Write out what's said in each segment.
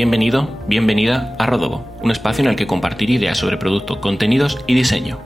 Bienvenido, bienvenida a Rodobo, un espacio en el que compartir ideas sobre productos, contenidos y diseño.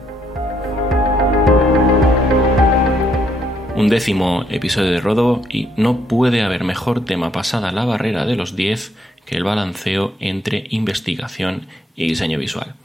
Un décimo episodio de Rodobo y no puede haber mejor tema pasada la barrera de los 10 que el balanceo entre investigación y diseño visual.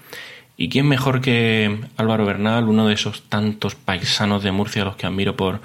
¿Y quién mejor que Álvaro Bernal, uno de esos tantos paisanos de Murcia a los que admiro por,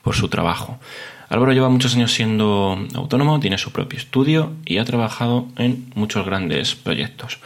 por su trabajo? Álvaro lleva muchos años siendo autónomo, tiene su propio estudio y ha trabajado en muchos grandes proyectos.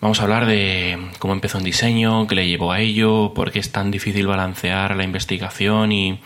Vamos a hablar de cómo empezó en diseño, qué le llevó a ello, por qué es tan difícil balancear la investigación y,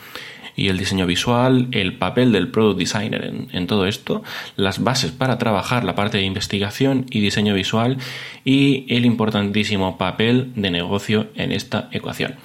el diseño visual, el papel del product designer en, en, todo esto, las bases para trabajar la parte de investigación y diseño visual y el importantísimo papel de negocio en esta ecuación.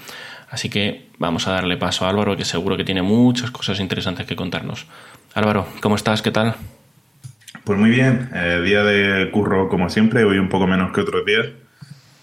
Así que vamos a darle paso a Álvaro, que seguro que tiene muchas cosas interesantes que contarnos. Álvaro, ¿cómo estás? ¿Qué tal? Pues muy bien, eh, día de curro como siempre, hoy un poco menos que otros días,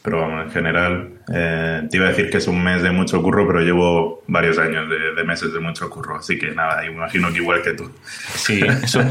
pero vamos, en general, eh, te iba a decir que es un mes de mucho curro, pero llevo varios años de, meses de mucho curro, así que nada, imagino que igual que tú. Sí, eso,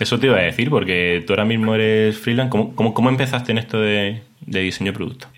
eso te iba a decir, porque tú ahora mismo eres freelance, ¿cómo, cómo, empezaste en esto de, diseño de producto?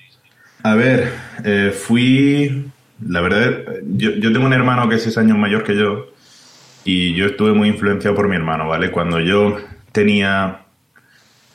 A ver, eh, fui la verdad, yo, yo tengo un hermano que es seis años mayor que yo y yo estuve muy influenciado por mi hermano, ¿vale? Cuando yo tenía,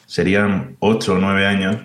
serían ocho o nueve años,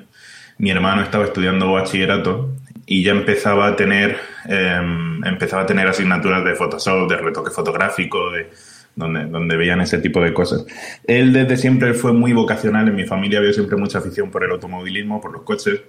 mi hermano estaba estudiando bachillerato y ya empezaba a tener, em, empezaba a tener asignaturas de Photoshop, de retoque fotográfico, de, donde, donde veían ese tipo de cosas. Él desde siempre fue muy vocacional, en mi familia había siempre mucha afición por el automovilismo, por los coches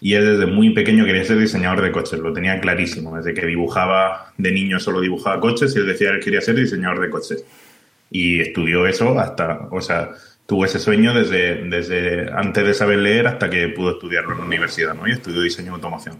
y él desde muy pequeño quería ser diseñador de coches, lo tenía clarísimo. Desde que dibujaba de niño solo dibujaba coches y él decía que quería ser diseñador de coches. Y estudió eso hasta, o sea, tuvo ese sueño desde, desde antes de saber leer hasta que pudo estudiarlo en la universidad, ¿no? Y estudió diseño de automoción.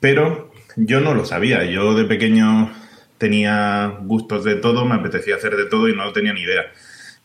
Pero yo no lo sabía, yo de pequeño tenía gustos de todo, me apetecía hacer de todo y no tenía ni idea.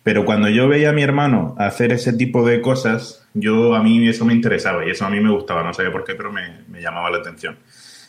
Pero cuando yo veía a mi hermano hacer ese tipo de cosas, yo a mí eso me interesaba y eso a mí me gustaba, no sabía por qué, pero me, llamaba la atención.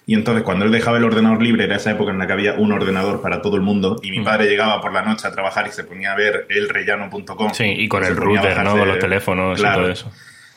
Y entonces cuando él dejaba el ordenador libre, era esa época en la que había un ordenador para todo el mundo y mi mm. padre llegaba por la noche a trabajar y se ponía a ver elrellano.com. Sí, y con el router, ¿no? Con los teléfonos y todo eso.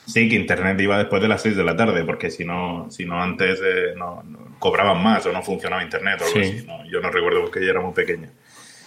Sí, que internet iba después de las 6 de la tarde, porque si no, si no antes eh, no, cobraban más o no funcionaba internet o algo así. yo no recuerdo porque yo era muy pequeña.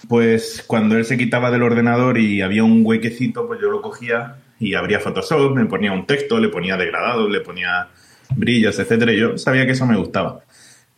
Pues cuando él se quitaba del ordenador y había un huequecito, pues yo lo cogía y abría Photoshop, me ponía un texto, le ponía degradado, le ponía brillos, etcétera, yo sabía que eso me gustaba.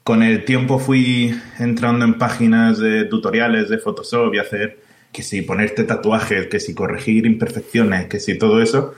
Con el tiempo fui entrando en páginas de tutoriales de Photoshop y hacer que si ponerte tatuajes, que si corregir imperfecciones, que si todo eso.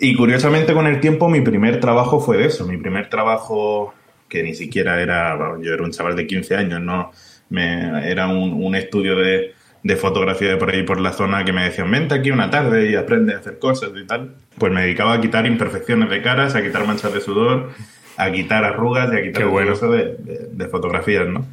Y curiosamente con el tiempo mi primer trabajo fue de eso, mi primer trabajo que ni siquiera era, yo era un chaval de 15 años, no, me, era un estudio de, de fotografía de por ahí por la zona que me decían, vente aquí una tarde y aprende a hacer cosas y tal. Pues me dedicaba a quitar imperfecciones de caras, a quitar manchas de sudor, a quitar arrugas y a quitar bueno. de, de, fotografías, ¿no?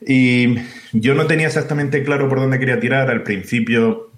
Y yo no tenía exactamente claro por dónde quería tirar. Al principio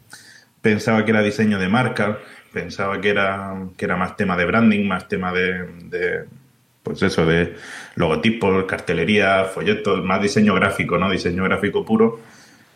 pensaba que era diseño de marca, pensaba que era, que era más tema de branding, más tema de pues eso, de logotipos, cartelería, folletos, más diseño gráfico, ¿no? Diseño gráfico puro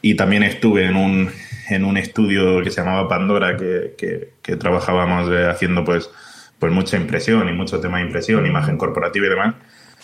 y también estuve en un, en un estudio que se llamaba Pandora, que, que, trabajábamos haciendo pues, pues mucha impresión y mucho tema de impresión, imagen corporativa y demás.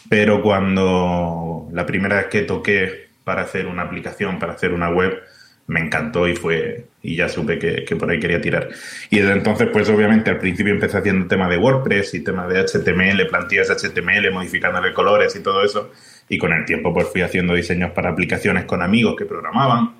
Pero cuando la primera vez que toqué para hacer una aplicación, para hacer una web, me encantó y fue y ya supe que, que, por ahí quería tirar. Y desde entonces, pues obviamente al principio empecé haciendo tema de WordPress y tema de HTML, plantillas HTML, modificándole colores y todo eso. Y con el tiempo pues fui haciendo diseños para aplicaciones con amigos que programaban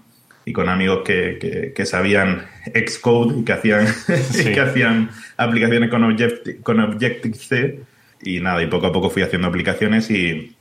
y con amigos que, que, sabían Xcode y que hacían, que hacían aplicaciones con, Objective, con Objective-C. Y nada, y poco a poco fui haciendo aplicaciones y,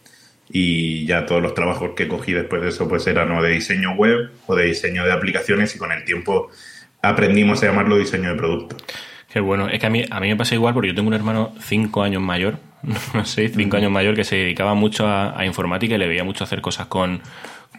y ya todos los trabajos que cogí después de eso pues eran o de diseño web o de diseño de aplicaciones y con el tiempo aprendimos a llamarlo diseño de producto. Qué bueno, es que a mí, a mí me pasa igual porque yo tengo un hermano cinco años mayor no sé, cinco años mayor, que se dedicaba mucho a, informática y le veía mucho hacer cosas con,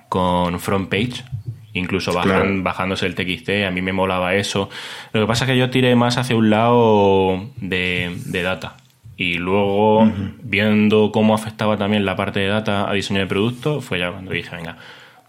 con front page, incluso bajándose el TXT, a mí me molaba eso. Lo que pasa es que yo tiré más hacia un lado de, data. Y luego, viendo cómo afectaba también la parte de data a diseño de producto, fue ya cuando dije, venga,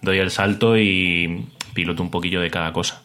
doy el salto y piloto un poquillo de cada cosa.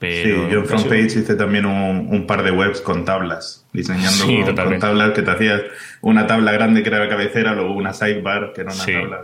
Sí, yo en FrontPage hice también un, par de webs con tablas, diseñando con, tablas que te hacías una tabla grande que era la cabecera, luego una sidebar que era una tabla.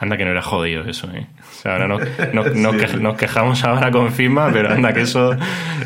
Anda que no era jodido eso, ¿eh? O sea, ahora nos, quejamos ahora con firma, pero anda que eso,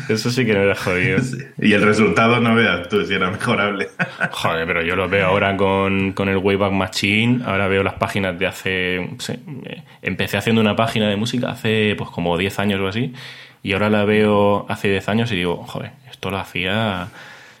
eso sí que no era jodido. Y el resultado no veas tú si era mejorable. Joder, pero yo lo veo ahora con, con el Wayback Machine, ahora veo las páginas de hace... Eh, empecé haciendo una página de música hace pues como 10 años o así y ahora la veo hace 10 años y digo, joder, esto lo hacía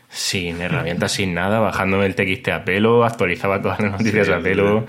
sin herramientas, sin nada, bajándome el TXT a pelo, actualizaba todas las noticias a pelo.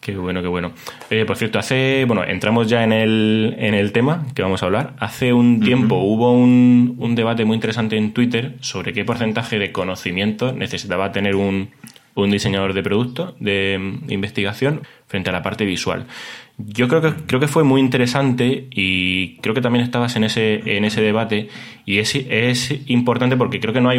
Qué bueno, qué bueno. Eh, por cierto, hace, bueno, entramos ya en el, en el tema que vamos a hablar. Hace un tiempo hubo un, un, debate muy interesante en Twitter sobre qué porcentaje de conocimiento necesitaba tener un, un diseñador de producto, de investigación, frente a la parte visual. Yo creo que, creo que fue muy interesante y creo que también estabas en ese, en ese debate y es, es importante porque creo que no hay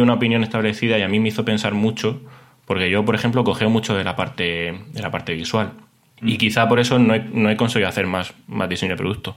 una opinión establecida y a mí me hizo pensar mucho porque yo, por ejemplo, cogeo mucho de la parte, de la parte visual y mm. quizá por eso no he, no he conseguido hacer más, más diseño de producto.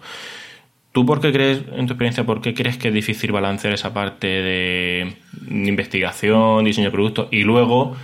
¿Tú por qué crees, en tu experiencia, por qué crees que es difícil balancear esa parte de investigación, diseño de producto y luego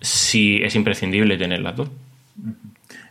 si es imprescindible tener las dos?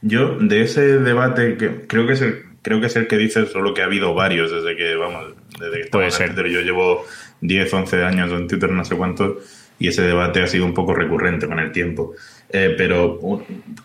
Yo, de ese debate, que creo que es el, creo que es el que dices, solo que ha habido varios desde que, vamos, desde que Puede ser. Yo llevo 10, 11 años en Twitter, no sé cuántos, y ese debate ha sido un poco recurrente con el tiempo. Eh, pero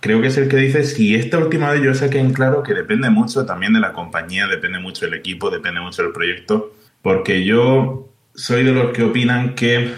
creo que es el que dice, si esta última vez yo saqué en claro que depende mucho también de la compañía, depende mucho del equipo, depende mucho del proyecto, porque yo soy de los que opinan que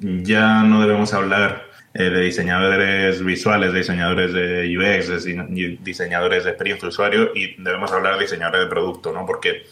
ya no debemos hablar eh, de diseñadores visuales, de diseñadores de UX, de diseñadores de experiencia de usuario y debemos hablar de diseñadores de producto, ¿no? Porque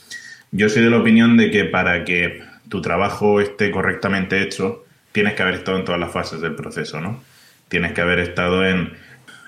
yo soy de la opinión de que para que tu trabajo esté correctamente hecho, tienes que haber estado en todas las fases del proceso, ¿no? Tienes que haber estado en,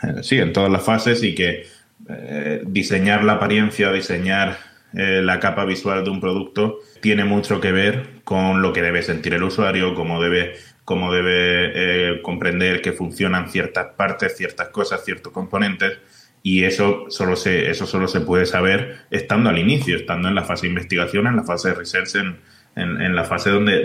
eh, sí, en todas las fases y que eh, diseñar la apariencia, diseñar la capa visual de un producto tiene mucho que ver con lo que debe sentir el usuario, cómo debe cómo debe eh, comprender que funcionan ciertas partes, ciertas cosas, ciertos componentes. Y eso solo, se, eso solo se puede saber estando al inicio, estando en la fase de investigación, en la fase de research, en, en, la fase donde,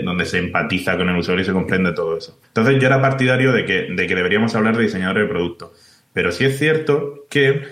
donde se empatiza con el usuario y se comprende todo eso. Entonces yo era partidario de que, de que deberíamos hablar de diseñadores de producto. Pero sí es cierto que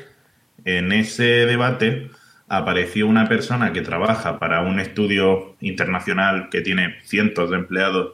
en ese debate apareció una persona que trabaja para un estudio internacional que tiene cientos de empleados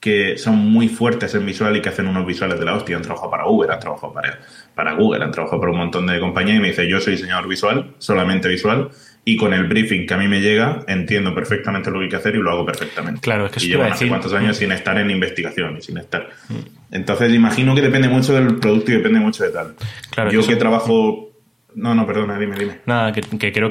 que son muy fuertes en visual y que hacen unos visuales de la hostia. Han trabajado para Uber, han trabajado para, para Google, han trabajado para un montón de compañías y me dice, yo soy diseñador visual, solamente visual, y con el briefing que a mí me llega, entiendo perfectamente lo que hay que hacer y lo hago perfectamente. Claro, es que y llevo no sé cuántos años sin estar en investigación y sin estar. Mm. Entonces, imagino que depende mucho del producto y depende mucho de tal. Claro, yo que trabajo no, no, perdona, dime, dime. Nada, que, creo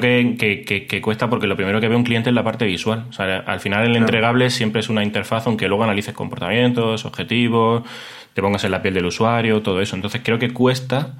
que, cuesta porque lo primero que ve un cliente es la parte visual. O sea, al final el entregable siempre es una interfaz, aunque luego analices comportamientos, objetivos, te pongas en la piel del usuario, todo eso. Entonces creo que cuesta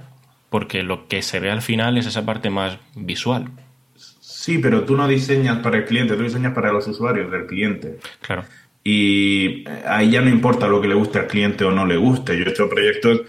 porque lo que se ve al final es esa parte más visual. Sí, pero tú no diseñas para el cliente, tú diseñas para los usuarios del cliente. Claro. Y ahí ya no importa lo que le guste al cliente o no le guste. Yo he hecho proyectos,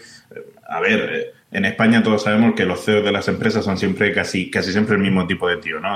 a ver, eh, en España todos sabemos que los CEOs de las empresas son siempre casi, casi siempre el mismo tipo de tío, ¿no?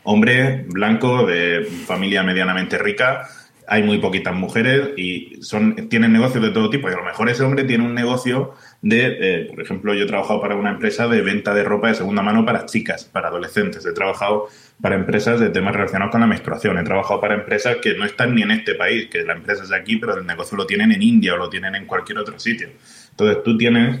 hombre blanco, de familia medianamente rica, hay muy poquitas mujeres y son, tienen negocios de todo tipo. Y a lo mejor ese hombre tiene un negocio de, por ejemplo, yo he trabajado para una empresa de venta de ropa de segunda mano para chicas, para adolescentes. He trabajado para empresas de temas relacionados con la menstruación. He trabajado para empresas que no están ni en este país, que la empresa es aquí, pero el negocio lo tienen en India o lo tienen en cualquier otro sitio. Entonces tú tienes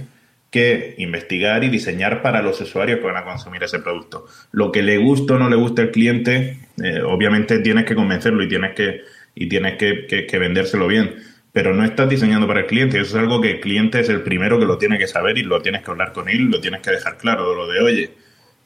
que investigar y diseñar para los usuarios que van a consumir ese producto. Lo que le gusta o no le gusta al cliente, eh, obviamente tienes que convencerlo y tienes que, y tienes que, vendérselo bien. Pero no estás diseñando para el cliente. Eso es algo que el cliente es el primero que lo tiene que saber y lo tienes que hablar con él, lo tienes que dejar claro. Lo de, oye,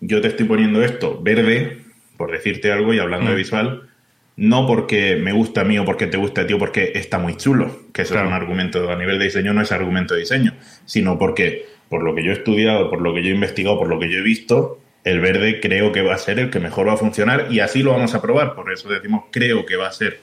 yo te estoy poniendo esto verde, por decirte algo y hablando de mm. visual, no porque me gusta a mí o porque te gusta a ti o porque está muy chulo, que eso es un argumento a nivel de diseño, no es argumento de diseño, sino porque por lo que yo he estudiado, por lo que yo he investigado, por lo que yo he visto, el verde creo que va a ser el que mejor va a funcionar y así lo vamos a probar. Por eso decimos creo que va a ser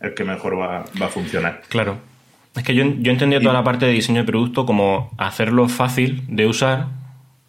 el que mejor va, a funcionar. Claro. Es que yo, yo entendía toda la parte de diseño de producto como hacerlo fácil de usar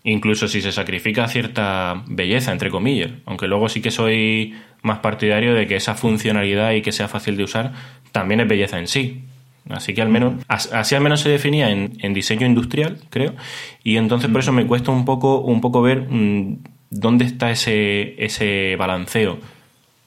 incluso si se sacrifica cierta belleza, entre comillas, aunque luego sí que soy más partidario de que esa funcionalidad y que sea fácil de usar también es belleza en sí. Así que al menos, así al menos se definía en, diseño industrial, creo, y entonces por eso me cuesta un poco, un poco ver mm, dónde está ese, ese balanceo.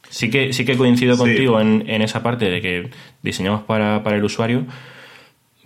Sí que, sí que coincido contigo en, en, esa parte de que diseñamos para, para el usuario,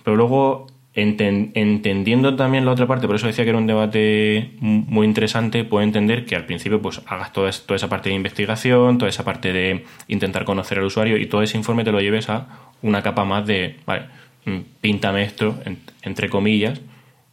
pero luego entendiendo también la otra parte, por eso decía que era un debate muy interesante, puedo entender que al principio pues hagas toda, esa parte de investigación, toda esa parte de intentar conocer al usuario y todo ese informe te lo lleves a una capa más de, vale, mm, píntame esto, entre comillas,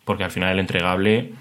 porque al final el entregable,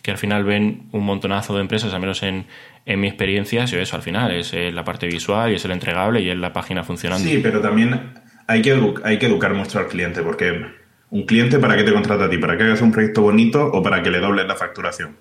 que al final ven un montonazo de empresas, al menos en, en mi experiencia, es eso al final, es eh, la parte visual y es el entregable y es la página funcionando. Sí, pero también hay que, hay que educar mucho al cliente, porque un cliente para qué te contrata a ti, para que hagas un proyecto bonito o para que le dobles la facturación.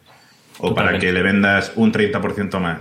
O para que le vendas un 30% más.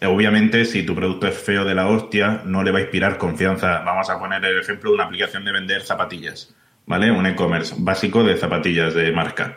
Eh, obviamente, si tu producto es feo de la hostia, no le va a inspirar confianza. Vamos a poner el ejemplo de una aplicación de vender zapatillas, ¿vale? Un e-commerce básico de zapatillas de marca.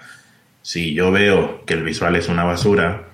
Si yo veo que el visual es una basura,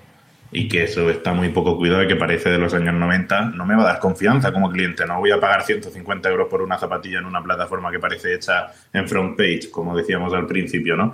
y que eso está muy poco cuidado y que parece de los años 90, no me va a dar confianza como cliente. No voy a pagar 150 euros por una zapatilla en una plataforma que parece hecha en front page, como decíamos al principio, ¿no?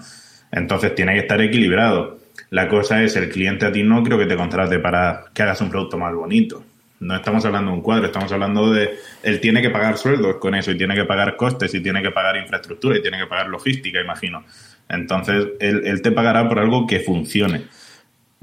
Entonces tiene que estar equilibrado. La cosa es, el cliente a ti no creo que te contrate para que hagas un producto más bonito. No estamos hablando de un cuadro, estamos hablando de... Él tiene que pagar sueldos con eso y tiene que pagar costes y tiene que pagar infraestructura y tiene que pagar logística, imagino. Entonces, él, él te pagará por algo que funcione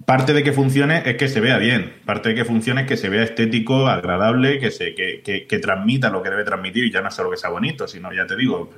parte de que funcione es que se vea bien, parte de que funcione es que se vea estético, agradable, que, se, que, que, transmita lo que debe transmitir y ya no solo que sea bonito, sino, ya te digo,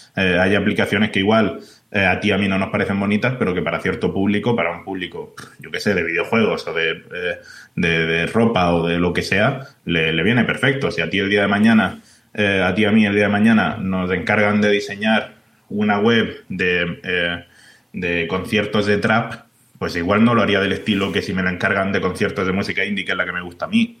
eh, hay aplicaciones que igual eh, a ti a mí no nos parecen bonitas, pero que para cierto público, para un público, yo qué sé, de videojuegos o de, eh, de, ropa o de lo que sea, le, le, viene perfecto. Si a ti el día de mañana, a ti a mí el día de mañana nos encargan de diseñar una web de, de conciertos de trap, pues igual no lo haría del estilo que si me lo encargan de conciertos de música indie, que es la que me gusta a mí,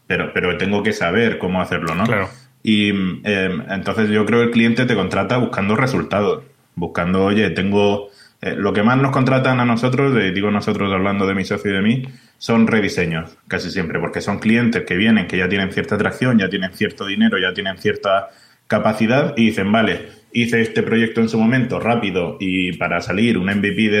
pero, pero tengo que saber cómo hacerlo, ¿no? Claro. Y em, entonces yo creo que el cliente te contrata buscando resultados, buscando, oye, tengo... Eh, lo que más nos contratan a nosotros, digo nosotros hablando de mi socio y de mí, son rediseños, casi siempre, porque son clientes que vienen, que ya tienen cierta atracción, ya tienen cierto dinero, ya tienen cierta capacidad y dicen, vale, hice este proyecto en su momento rápido y para salir un MVP de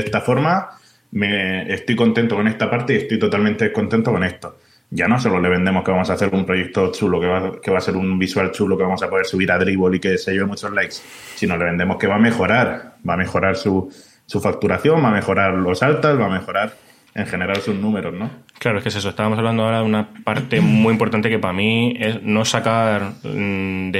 esta forma, me estoy contento con esta parte y estoy totalmente contento con esto. Ya no solo le vendemos que vamos a hacer un proyecto chulo, que va, que va a ser un visual chulo que vamos a poder subir a Dribble y que se lleve muchos likes, sino le vendemos que va a mejorar, va a mejorar su, su facturación, va a mejorar los altas, va a mejorar en general sus números, ¿no? Claro, es que es eso. Estábamos hablando ahora de una parte muy importante que para mí es no sacar mm, de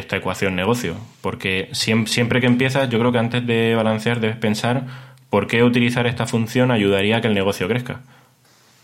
esta ecuación negocio. Porque siempre que empiezas, yo creo que antes de balancear debes pensar ¿por qué utilizar esta función ayudaría a que el negocio crezca?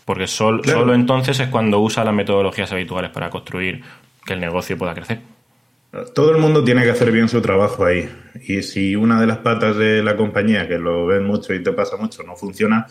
Porque solo entonces es cuando usa las metodologías habituales para construir que el negocio pueda crecer. Todo el mundo tiene que hacer bien su trabajo ahí. Y si una de las patas de la compañía, que lo ven mucho y te pasa mucho, no funciona,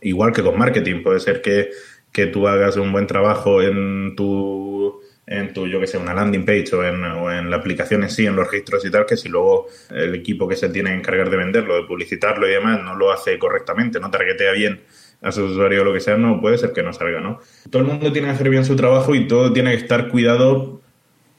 igual que con marketing, puede ser que, que tú hagas un buen trabajo en tu en tu, yo que sé, una landing page o en, o en la aplicación en sí, en los registros y tal, que si luego el equipo que se tiene que encargar de venderlo, de publicitarlo y demás, no lo hace correctamente, no targetea bien a su usuario o lo que sea, no puede ser que no salga, ¿no? Todo el mundo tiene que hacer bien su trabajo y todo tiene que estar cuidado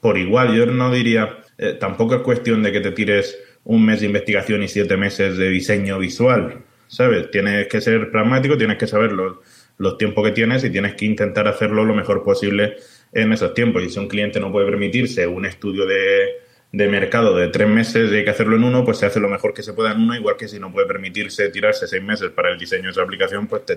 por igual. Yo no diría, eh, tampoco es cuestión de que te tires un mes de investigación y siete meses de diseño visual, ¿sabes? Tienes que ser pragmático, tienes que saber los, los tiempos que tienes y tienes que intentar hacerlo lo mejor posible en esos tiempos. Y si un cliente no puede permitirse un estudio de, mercado de tres meses y hay que hacerlo en uno, pues se hace lo mejor que se pueda en uno, igual que si no puede permitirse tirarse seis meses para el diseño de esa aplicación, pues te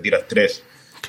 tiras tres.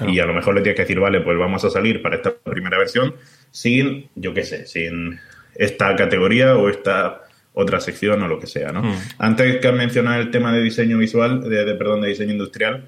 Y a lo mejor le tienes que decir, vale, pues vamos a salir para esta primera versión sin, yo qué sé, sin esta categoría o esta otra sección o lo que sea, ¿no? Mm. Antes que mencionar el tema de diseño visual, de, perdón, de diseño industrial,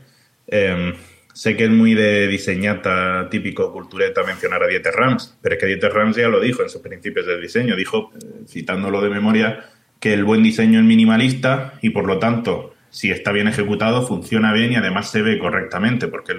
eh, Sé que es muy de diseñata típico cultureta mencionar a Dieter Rams, pero es que Dieter Rams ya lo dijo en sus principios del diseño. Dijo, eh, citándolo de memoria, que el buen diseño es minimalista y por lo tanto, si está bien ejecutado, funciona bien y además se ve correctamente, porque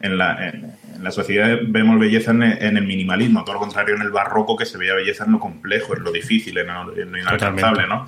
en, la, en, la, sociedad vemos belleza en, el minimalismo, todo lo contrario en el barroco que se veía belleza en lo complejo, en lo difícil, en lo, inalcanzable, ¿no?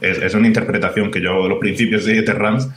Es, es, una interpretación que yo hago de los principios de Dieter Rams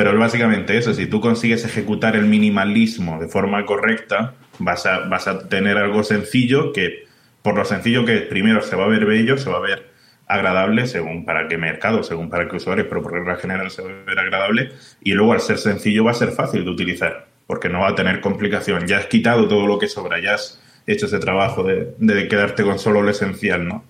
Pero básicamente eso, si tú consigues ejecutar el minimalismo de forma correcta, vas a, vas a tener algo sencillo que, por lo sencillo que primero se va a ver bello, se va a ver agradable según para qué mercado, según para qué usuarios, pero por regla general se va a ver agradable y luego al ser sencillo va a ser fácil de utilizar porque no va a tener complicación. Ya has quitado todo lo que sobra, ya has hecho ese trabajo de, de quedarte con solo lo esencial, ¿no?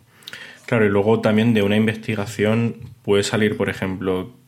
Claro, y luego también de una investigación puede salir, por ejemplo,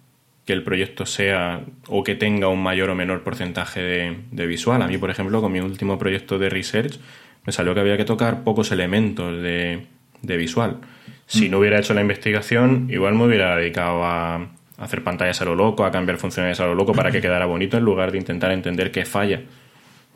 que el proyecto sea o que tenga un mayor o menor porcentaje de, visual. A mí, por ejemplo, con mi último proyecto de research, me salió que había que tocar pocos elementos de, de visual. Si no hubiera hecho la investigación, igual me hubiera dedicado a hacer pantallas a lo loco, a cambiar funciones a lo loco para que quedara bonito en lugar de intentar entender qué falla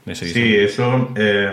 de ese Sí, eso eh,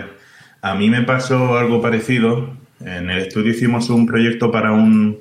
a mí me pasó algo parecido. En el estudio hicimos un proyecto para un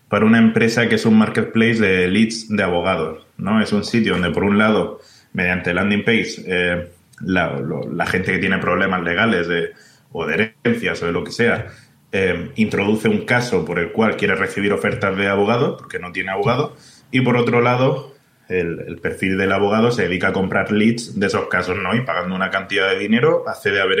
para una empresa que es un marketplace de leads de abogados, ¿no? Es un sitio donde por un lado, mediante landing page, eh, la, gente que tiene problemas legales de, o de herencias o de lo que sea, eh, introduce un caso por el cual quiere recibir ofertas de abogado, porque no tiene abogado, y por otro lado, el, perfil del abogado se dedica a comprar leads de esos casos, ¿no? Y pagando una cantidad de dinero, accede a ver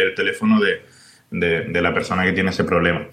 el teléfono de, de, la persona que tiene ese problema.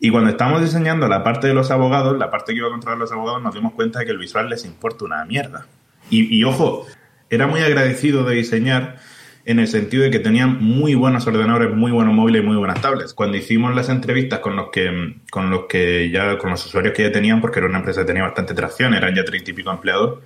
Y cuando estamos diseñando la parte de los abogados, la parte que iba a controlar los abogados, nos dimos cuenta de que el visual les importa una mierda. Y, y ojo, era muy agradecido de diseñar en el sentido de que tenían muy buenos ordenadores, muy buenos móviles y muy buenas tablets. Cuando hicimos las entrevistas con los que, con los que ya, con los usuarios que ya tenían, porque era una empresa que tenía bastante tracción, eran ya treinta y pico empleados,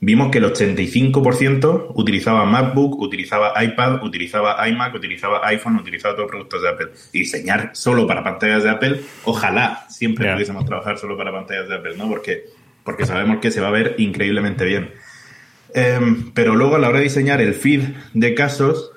vimos que el 85% utilizaba MacBook, utilizaba iPad, utilizaba iMac, utilizaba iPhone, utilizaba todos los productos de Apple. Y diseñar solo para pantallas de Apple, ojalá siempre pudiésemos trabajar solo para pantallas de Apple, ¿no? Porque, porque sabemos que se va a ver increíblemente bien. Em, pero luego a la hora de diseñar el feed de casos,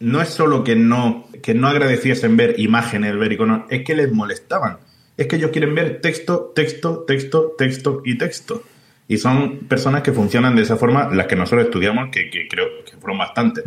no es solo que no, que no agradeciesen ver imágenes, ver iconos, es que les molestaban. Es que ellos quieren ver texto, texto, texto, texto y texto. Y son personas que funcionan de esa forma, las que nosotros estudiamos, que, que creo que fueron bastantes.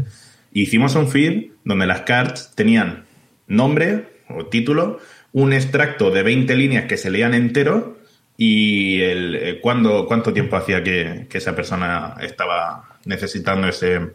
Hicimos un feed donde las cards tenían nombre o título, un extracto de 20 líneas que se leían entero y el, eh, ¿cuándo, cuánto tiempo hacía que, esa persona estaba necesitando ese,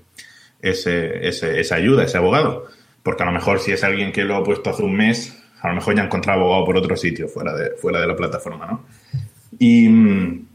ese, esa ayuda, ese abogado. Porque a lo mejor si es alguien que lo ha puesto hace un mes, a lo mejor ya ha encontrado abogado por otro sitio fuera de, fuera de la plataforma, ¿no? Y, mm,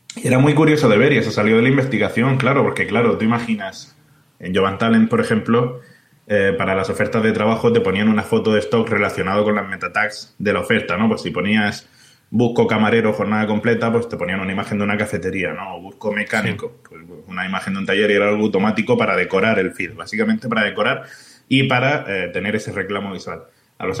era muy curioso de ver y eso salió de la investigación, claro, porque claro, tú imaginas, en Jovan Talent, por ejemplo, eh, para las ofertas de trabajo te ponían una foto de stock relacionado con las metatags de la oferta, ¿no? Pues si ponías busco camarero jornada completa, pues te ponían una imagen de una cafetería, ¿no? O busco mecánico, pues una imagen de un taller y era algo automático para decorar el feed, básicamente para decorar y para eh, tener ese reclamo visual. A los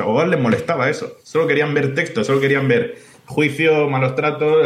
abogados les molestaba eso, solo querían ver texto, solo querían ver juicio, malos tratos,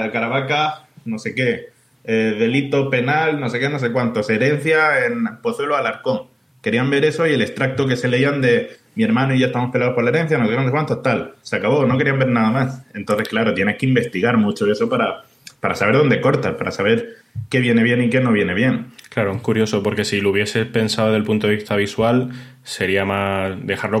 caravaca, no sé qué, eh, delito penal, no sé qué, no sé cuántos, herencia en Pozuelo Alarcón. Querían ver eso y el extracto que se leían de mi hermano y yo estamos peleados por la herencia, no sé cuántos, tal. Se acabó, no querían ver nada más. Entonces, claro, tienes que investigar mucho eso para, para saber dónde cortas, para saber qué viene bien y qué no viene bien. Claro, curioso, porque si lo hubiese pensado desde el punto de vista visual, sería más dejarlo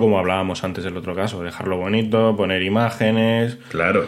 como hablábamos antes del otro caso, dejarlo bonito, poner imágenes. Claro.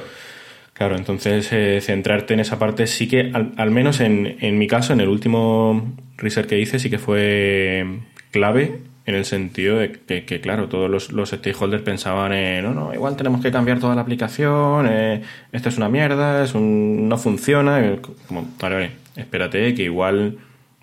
Claro, entonces eh, centrarte en esa parte sí que, al, al menos en, en, mi caso, en el último research que hice, sí que fue clave en el sentido de que, claro, todos los, stakeholders pensaban, en, no, no, igual tenemos que cambiar toda la aplicación, eh, esto es una mierda, es un, no funciona. Como, vale, vale, espérate, que igual,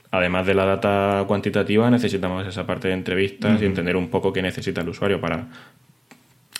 además de la data cuantitativa, necesitamos esa parte de entrevistas y entender un poco qué necesita el usuario para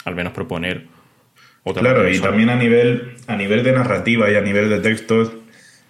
al menos proponer otra Claro, y también a nivel, a nivel de narrativa y a nivel de textos,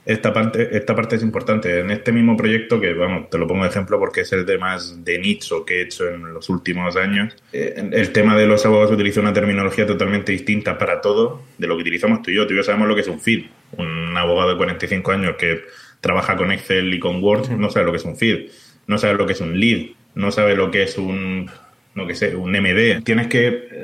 esta parte, esta parte es importante. En este mismo proyecto, que vamos, te lo pongo de ejemplo porque es el de más de nicho que he hecho en los últimos años, eh, el tema de los abogados utiliza una terminología totalmente distinta para todo de lo que utilizamos tú y yo. Tú y yo sabemos lo que es un feed. Un abogado de 45 años que trabaja con Excel y con Word no sabe lo que es un feed, no sabe lo que es un lead, no sabe lo que es un no que sé, un MD. Tienes que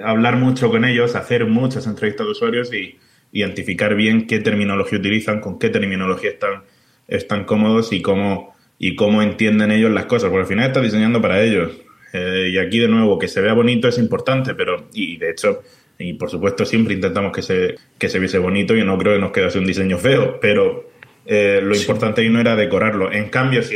hablar mucho con ellos, hacer muchas entrevistas de usuarios y identificar bien qué terminología utilizan, con qué terminología están, están cómodos y cómo, y cómo entienden ellos las cosas, porque al final estás diseñando para ellos. Eh, y aquí de nuevo, que se vea bonito es importante, pero, y de hecho, y por supuesto siempre intentamos que se, que se viese bonito y no creo que nos quedase un diseño feo, pero, eh, lo importante ahí no era decorarlo. En cambio, si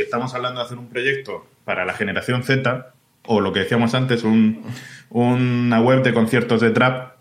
estamos hablando de hacer un proyecto para la generación Z, o lo que decíamos antes, un, una web de conciertos de trap,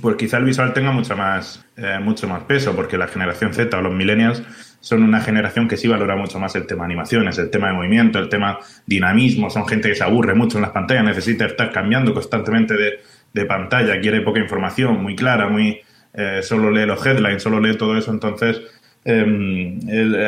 pues quizá el visual tenga mucho más, eh, mucho más peso, porque la generación Z o los millennials son una generación que sí valora mucho más el tema animaciones, el tema de movimiento, el tema dinamismo, son gente que se aburre mucho en las pantallas, necesita estar cambiando constantemente de, de pantalla, quiere poca información, muy clara, muy eh, solo lee los headlines, solo lee todo eso, entonces em,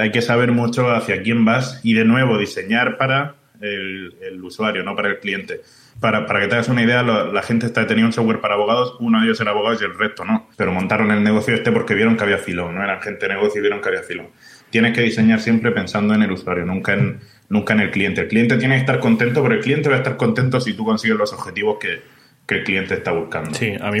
hay que saber mucho hacia quién vas y de nuevo diseñar para el, usuario, no para el cliente. Para, para, que te hagas una idea, la, gente está tenía un software para abogados, uno de ellos era abogado y el resto no. Pero montaron el negocio este porque vieron que había filón, no eran gente de negocio y vieron que había filón. Tienes que diseñar siempre pensando en el usuario, nunca en, nunca en el cliente. El cliente tiene que estar contento, pero el cliente va a estar contento si tú consigues los objetivos que, que el cliente está buscando. Sí, a mí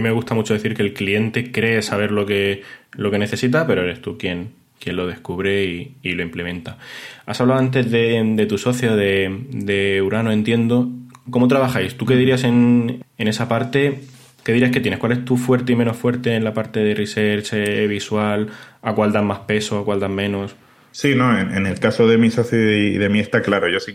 me gusta mucho decir que el cliente cree saber lo que, lo que necesita, pero eres tú quien, quien lo descubre y, lo implementa. Has hablado antes de, tu socio, de, Urano, entiendo. ¿Cómo trabajáis? ¿Tú qué dirías en, en, esa parte? ¿Qué dirías que tienes? ¿Cuál es tu fuerte y menos fuerte en la parte de research eh, visual? ¿A cuál dan más peso? ¿A cuál dan menos? Sí, no, en, el caso de mi socio y de mí está claro. Yo si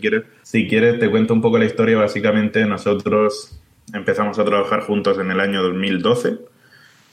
quieres, si quieres te cuento un poco la historia. Básicamente nosotros empezamos a trabajar juntos en el año 2012.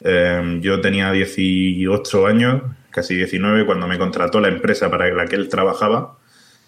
Em, yo tenía 18 años, casi 19, cuando me contrató la empresa para la que él trabajaba.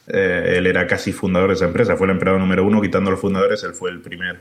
Eh, él era casi fundador de esa empresa, fue el empleado número uno, quitando los fundadores, él fue el primer,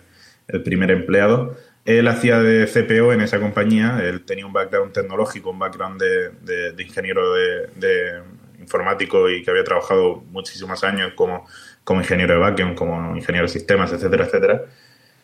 el primer empleado. Él hacía de CPO en esa compañía, él tenía un background tecnológico, un background de, de, ingeniero de, informático y que había trabajado muchísimos años como, como ingeniero de backend, como ingeniero de sistemas, etcétera, etcétera.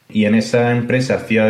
Y en esa empresa hacía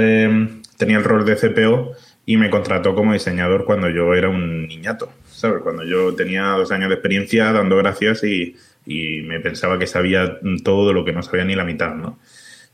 tenía el rol de CPO y me contrató como diseñador cuando yo era un niñato, ¿sabes? Cuando yo tenía dos años de experiencia dando gracias y, me pensaba que sabía todo lo que no sabía ni la mitad, ¿no?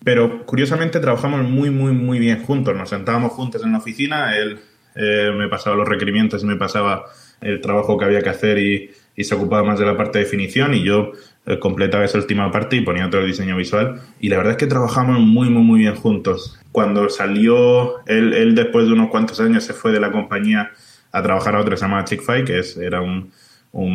Pero curiosamente trabajamos muy, muy, muy bien juntos. Nos sentábamos juntos en la oficina, él eh, me pasaba los requerimientos y me pasaba el trabajo que había que hacer y, y se ocupaba más de la parte de definición y yo completaba esa última parte y ponía todo el diseño visual. Y la verdad es que trabajamos muy, muy, muy bien juntos. Cuando salió, él, después de unos cuantos años se fue de la compañía a trabajar a otra que se llamaba Chick-Fi, que es, era un, un,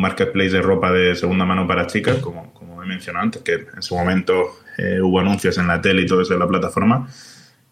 marketplace de ropa de segunda mano para chicas, como, como he mencionado antes, que en su momento eh, hubo anuncios en la tele y todo eso en la plataforma.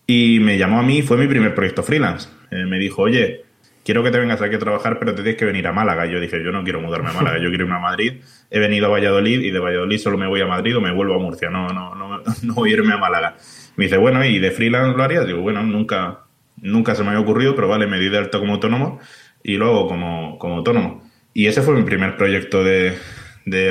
Y me llamó a mí, fue mi primer proyecto freelance. Eh, me dijo, oye, quiero que te vengas aquí a trabajar, pero te tienes que venir a Málaga. Yo dije, yo no quiero mudarme a Málaga, yo quiero irme a Madrid. He venido a Valladolid y de Valladolid solo me voy a Madrid o me vuelvo a Murcia, no, no, no, no voy a irme a Málaga. Me dice, bueno, ¿y de freelance lo harías? Digo, bueno, nunca, nunca se me había ocurrido, pero vale, me di de alta como autónomo y luego como, como autónomo. Y ese fue mi primer proyecto de, de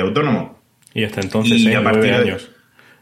autónomo. Y hasta entonces, y ¿eh? a partir de años.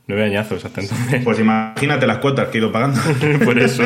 Nueve añazos hasta entonces. Pues imagínate las cuotas que he ido pagando. Por eso,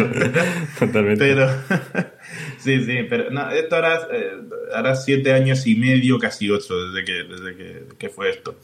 totalmente. Pero, sí, sí, pero no, esto hará, eh, hará, siete años y medio, casi ocho, desde que, desde que, fue esto.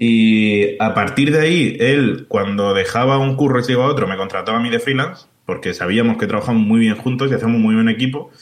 Y a partir de ahí, él, cuando dejaba un curro y se iba a otro, me contrataba a mí de freelance, porque sabíamos que trabajamos muy bien juntos y hacemos muy buen equipo.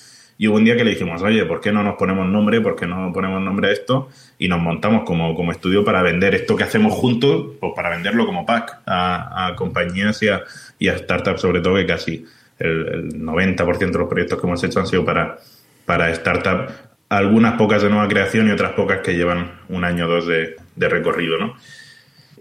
Y hubo un día que le dijimos, oye, ¿por qué no nos ponemos nombre? ¿Por qué no ponemos nombre a esto? Y nos montamos como, como estudio para vender esto que hacemos juntos, pues para venderlo como pack a, compañías y a, y a, startups, sobre todo, que casi el, 90% de los proyectos que hemos hecho han sido para, para startups. Algunas pocas de nueva creación y otras pocas que llevan un año o dos de, de recorrido, ¿no?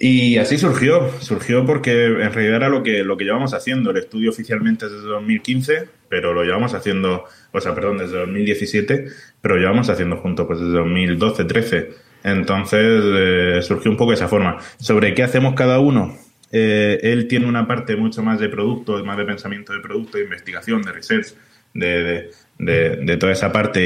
Y así surgió, surgió porque en realidad era lo que, lo que llevamos haciendo. El estudio oficialmente es desde 2015, pero lo llevamos haciendo, o sea, perdón, desde 2017, pero lo llevamos haciendo juntos pues desde 2012, 13. Entonces eh, surgió un poco de esa forma. ¿Sobre qué hacemos cada uno? Eh, él tiene una parte mucho más de producto, más de pensamiento de producto, de investigación, de research, de, de, de toda esa parte,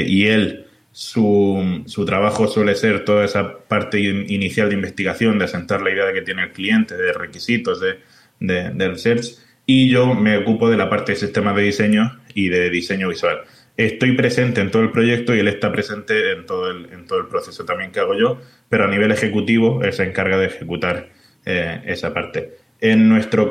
y él su, su, trabajo suele ser toda esa parte inicial de investigación, de asentar la idea de que tiene el cliente, de requisitos, de, de, de research, y yo me ocupo de la parte de sistemas de diseño y de diseño visual. Estoy presente en todo el proyecto y él está presente en todo el, en todo el proceso también que hago yo, pero a nivel ejecutivo él se encarga de ejecutar eh, esa parte. En nuestro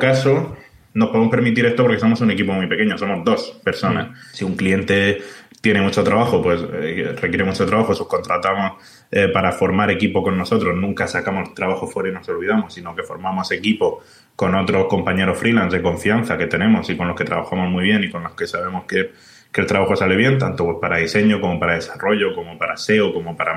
caso, nos podemos permitir esto porque somos un equipo muy pequeño, somos dos personas. Mm. Si un cliente tiene mucho trabajo, pues eh, requiere mucho trabajo, subcontratamos eh, para formar equipo con nosotros, nunca sacamos trabajo fuera y nos olvidamos, sino que formamos equipo con otros compañeros freelance de confianza que tenemos y con los que trabajamos muy bien y con los que sabemos que, que el trabajo sale bien, tanto pues, para diseño como para desarrollo, como para SEO, como para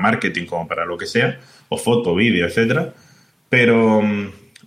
marketing, como para lo que sea, o foto, vídeo, etcétera. Pero,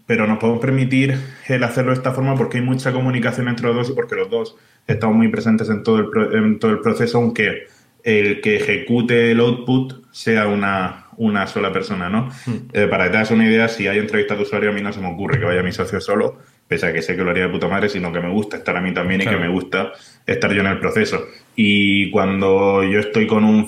pero nos podemos permitir el hacerlo de esta forma porque hay mucha comunicación entre los dos y porque los dos estamos muy presentes en todo el, en todo el proceso, aunque el que ejecute el output sea una, una sola persona, ¿no? Hmm. Eh, para que te hagas una idea, si hay entrevistas de usuario, a mí no se me ocurre que vaya mi socio solo, pese a que sé que lo haría de puta madre, sino que me gusta estar a mí también y que me gusta estar yo en el proceso. Y cuando yo estoy con un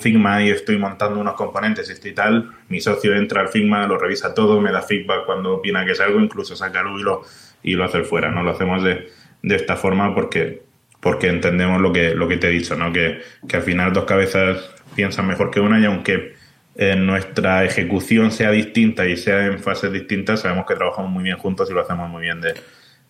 Figma y estoy montando unos componentes y estoy tal, mi socio entra al Figma, lo revisa todo, me da feedback cuando opina que es algo, incluso saca el hilo y lo hace fuera, ¿no? Lo hacemos de, de esta forma porque porque entendemos lo que, lo que te he dicho, ¿no? Que, al final dos cabezas piensan mejor que una y aunque eh, nuestra ejecución sea distinta y sea en fases distintas, sabemos que trabajamos muy bien juntos y lo hacemos muy bien de,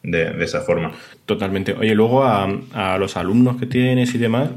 de, esa forma. Totalmente. Oye, luego a, a, los alumnos que tienes y demás,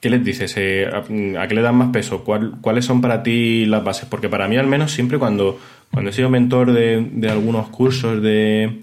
¿qué les dices? Eh, a, qué le dan más peso? ¿Cuáles son para ti las bases? Porque para mí al menos siempre cuando, cuando he sido mentor de, de algunos cursos de,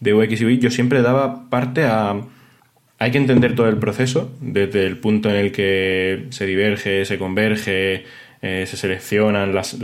de UX y UI, yo siempre daba parte a hay que entender todo el proceso, desde el punto en el que se diverge, se converge, eh, se seleccionan las,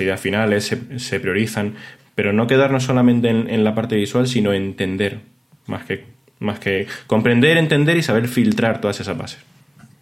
ideas finales, se, priorizan, pero no quedarnos solamente en, la parte visual, sino entender, más que, más que comprender, entender y saber filtrar todas esas bases.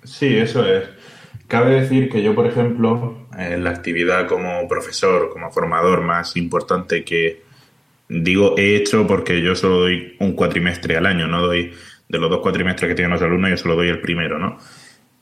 Sí, eso es. Cabe decir que yo, por ejemplo, en la actividad como profesor, como formador más importante que digo he hecho porque yo solo doy un cuatrimestre al año, no doy de los dos cuatrimestres que tienen los alumnos, yo solo doy el primero, ¿no?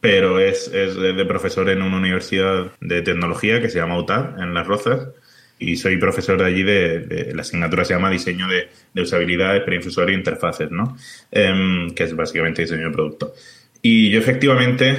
Pero es, es de profesor en una universidad de tecnología que se llama UTAD, en Las Rozas, y soy profesor de allí de, la asignatura se llama Diseño de, Usabilidad, Experiencia Usuario e Interfaces, ¿no? Em, que es básicamente diseño de producto. Y yo efectivamente,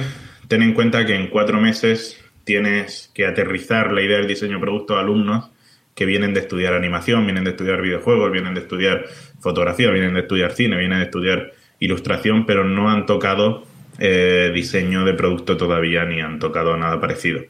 ten en cuenta que en cuatro meses tienes que aterrizar la idea del diseño de producto a alumnos que vienen de estudiar animación, vienen de estudiar videojuegos, vienen de estudiar fotografía, vienen de estudiar cine, vienen de estudiar ilustración, pero no han tocado eh, diseño de producto todavía ni han tocado nada parecido.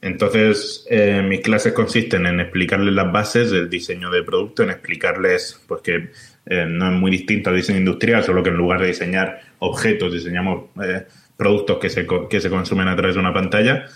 Entonces, eh, mis clases consisten en explicarles las bases del diseño de producto, en explicarles pues que eh, no es muy distinto al diseño industrial, solo que en lugar de diseñar objetos, diseñamos productos que se, que se consumen a través de una pantalla,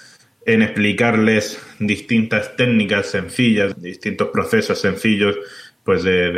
en explicarles distintas técnicas sencillas, distintos procesos sencillos, pues de,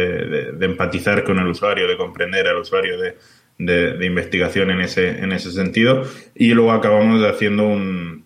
de empatizar con el usuario, de comprender al usuario, de, de, investigación en ese, en ese sentido. Y luego acabamos haciendo un,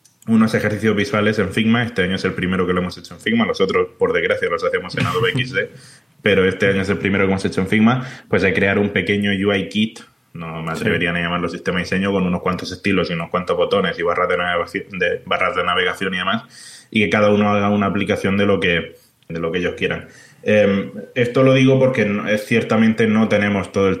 unos ejercicios visuales en Figma. Este año es el primero que lo hemos hecho en Figma. Los otros, por desgracia, los hacemos en Adobe XD. pero este año es el primero que hemos hecho en Figma. Pues de crear un pequeño UI kit. No me atreverían a llamarlo sistema de diseño con unos cuantos estilos y unos cuantos botones y barras de navegación, de, barras de navegación y demás. Y que cada uno haga una aplicación de lo que, de lo que ellos quieran. Em, esto lo digo porque es, ciertamente no tenemos todo el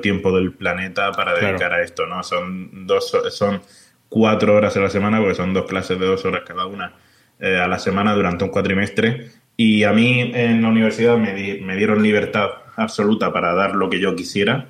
tiempo del planeta para dedicar a esto, ¿no? Son dos, son cuatro horas a la semana, porque son dos clases de dos horas cada una eh, a la semana durante un cuatrimestre. Y a mí en la universidad me, me, dieron libertad absoluta para dar lo que yo quisiera,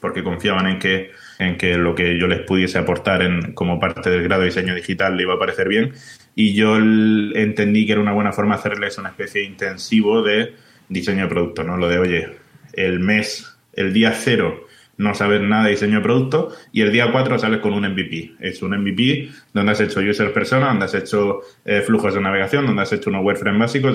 porque confiaban en que, en que lo que yo les pudiese aportar en, como parte del grado de diseño digital le iba a parecer bien. Y yo entendí que era una buena forma hacerles una especie de intensivo de diseño de producto, ¿no? Lo de, oye, el mes, el día cero no sabes nada de diseño de producto y el día 4 sales con un MVP. Es un MVP donde has hecho user persona, donde has hecho eh, flujos de navegación, donde has hecho unos wireframe básicos,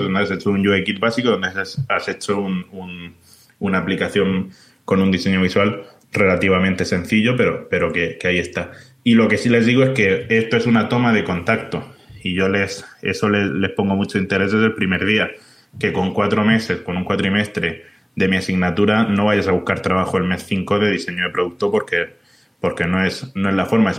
donde has hecho un UI kit básico, donde has, hecho un, una aplicación con un diseño visual relativamente sencillo, pero, pero que, ahí está. Y lo que sí les digo es que esto es una toma de contacto y yo les eso les pongo mucho interés desde el primer día que con cuatro meses, con un cuatrimestre de mi asignatura, no vayas a buscar trabajo el mes 5 de diseño de producto porque, porque no, es, no es la forma, es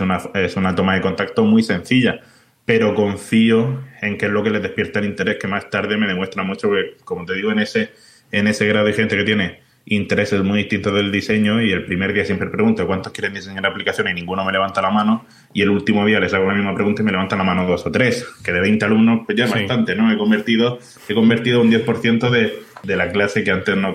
una, es una toma de contacto muy sencilla. Pero confío en que es lo que les despierta el interés, que más tarde me demuestra mucho, que, como te digo, en ese, en ese grado de gente que tiene intereses muy distintos del diseño y el primer día siempre pregunto cuántos quieren diseñar aplicaciones y ninguno me levanta la mano y el último día les hago la misma pregunta y me levantan la mano dos o tres, que de 20 alumnos pues ya es bastante, ¿no? He convertido, he convertido un 10% de, de la clase que antes no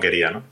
quería, ¿no?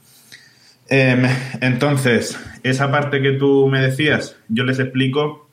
Em, entonces, esa parte que tú me decías, yo les explico,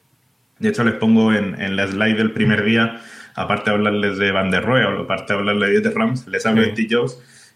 de hecho les pongo en, en la slide del primer día, aparte de hablarles de Van der Rohe, aparte de hablarles de Rams, les hablo de T.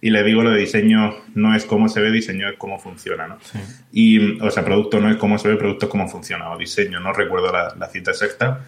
y le digo lo de diseño no es cómo se ve, diseño es cómo funciona, ¿no? Y, o sea, producto no es cómo se ve, producto es cómo funciona, o diseño, no recuerdo la, la cita exacta.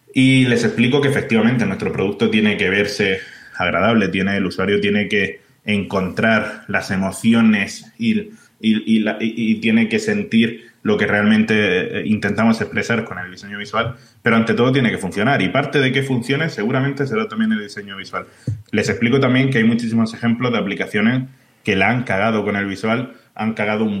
Y les explico que efectivamente nuestro producto tiene que verse agradable, tiene, el usuario tiene que encontrar las emociones y, y, tiene que sentir lo que realmente eh, intentamos expresar con el diseño visual, pero ante todo tiene que funcionar y parte de que funcione seguramente será también el diseño visual. Les explico también que hay muchísimos ejemplos de aplicaciones que la han cagado con el visual, han cagado un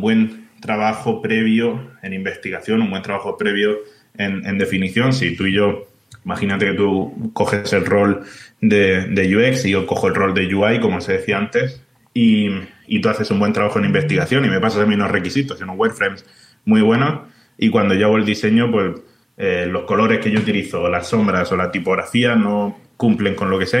buen trabajo previo en investigación, un buen trabajo previo en, definición. Si tú y yo Imagínate que tú coges el rol de, UX y yo cojo el rol de UI, como se decía antes, y, y, tú haces un buen trabajo en investigación y me pasas a mí unos requisitos, unos wireframes muy buenos, y cuando yo hago el diseño, pues eh, los colores que yo utilizo, las sombras o la tipografía no cumplen con lo que sea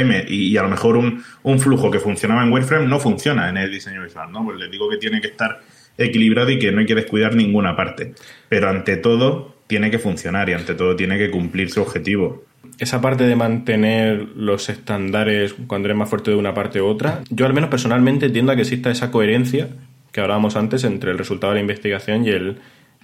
y, y, a lo mejor un, un, flujo que funcionaba en wireframe no funciona en el diseño visual, ¿no? Pues les digo que tiene que estar equilibrado y que no hay que descuidar ninguna parte. Pero ante todo, tiene que funcionar y ante todo tiene que cumplir su objetivo. Esa parte de mantener los estándares cuando eres más fuerte de una parte u otra, yo al menos personalmente entiendo a que exista esa coherencia que hablábamos antes entre el resultado de la investigación y el,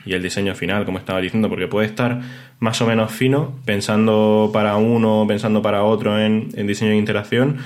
y el diseño final, como estaba diciendo, porque puede estar más o menos fino, pensando para uno, pensando para otro en, diseño de interacción,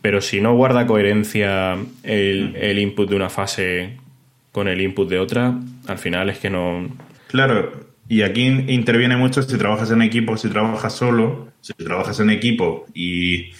pero si no guarda coherencia el, el, input de una fase con el input de otra, al final es que no... Claro, y aquí interviene mucho si trabajas en equipo, si trabajas solo, si trabajas en equipo y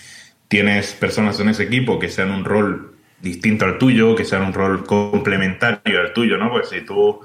tienes personas en ese equipo que sean un rol distinto al tuyo, que sean un rol complementario al tuyo, ¿no? Pues si tú,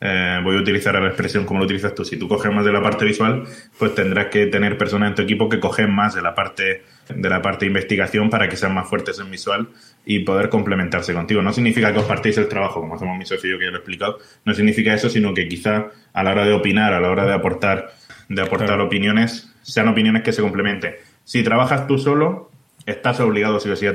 eh, voy a utilizar la expresión como lo utilizas tú, si tú coges más de la parte visual, pues tendrás que tener personas en tu equipo que cogen más de la parte de la parte de investigación para que sean más fuertes en visual y poder complementarse contigo. No significa que os partéis el trabajo, como hacemos mi socio y yo que ya lo he explicado, no significa eso, sino que quizá a la hora de opinar, a la hora de aportar, de aportar opiniones, sean opiniones que se complementen. Si trabajas tú solo, estás obligado sí o sí a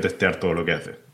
testear todo lo que haces.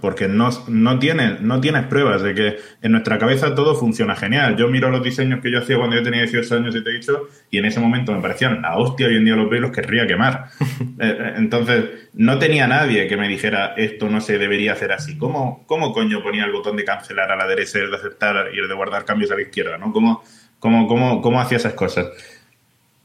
Porque no, no, tienes, no tienes pruebas de que en nuestra cabeza todo funciona genial. Yo miro los diseños que yo hacía cuando yo tenía 18 años y te he dicho, y en ese momento me parecían la hostia, hoy en día los veo y los querría quemar. Eh, eh, entonces, no tenía nadie que me dijera esto no se debería hacer así. ¿Cómo, ¿Cómo coño ponía el botón de cancelar a la derecha, el de aceptar y el de guardar cambios a la izquierda? ¿no? ¿Cómo, cómo, cómo, cómo hacía esas cosas?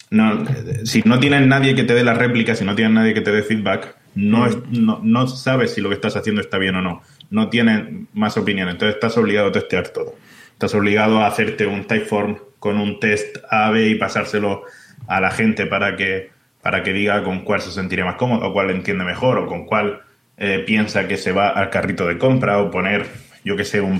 No, si no tienes nadie que te dé la réplica, si no tienes nadie que te dé feedback, no, no, no, sabes si lo que estás haciendo está bien o no. No tienes más opinión. Entonces estás obligado a testear todo. Estás obligado a hacerte un typeform con un test A, B y pasárselo a la gente para que, para que diga con cuál se sentiría más cómodo, o cuál entiende mejor, o con cuál eh, piensa que se va al carrito de compra, o poner, yo que sé, un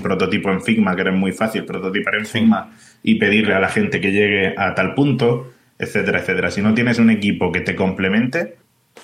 prototipo en Figma, que era muy fácil prototipar en Figma y pedirle a la gente que llegue a tal punto, etcétera, etcétera. Si no tienes un equipo que te complemente,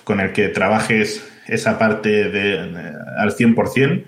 con el que trabajes esa parte de, al 100%,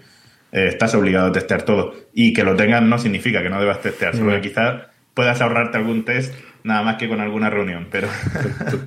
eh, estás obligado a testear todo. Y que lo tengas no significa que no debas testear, solo que quizás puedas ahorrarte algún test nada más que con alguna reunión, pero...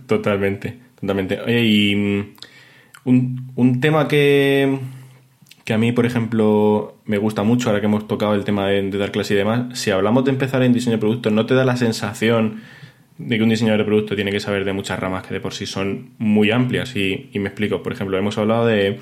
Totalmente, totalmente. Oye, y mm, un, un tema que, que a mí, por ejemplo, me gusta mucho, ahora que hemos tocado el tema de, de dar clase y demás, si hablamos de empezar en diseño de productos, ¿no te da la sensación de que un diseñador de producto tiene que saber de muchas ramas que de por sí son muy amplias. Y, me explico, por ejemplo, hemos hablado de,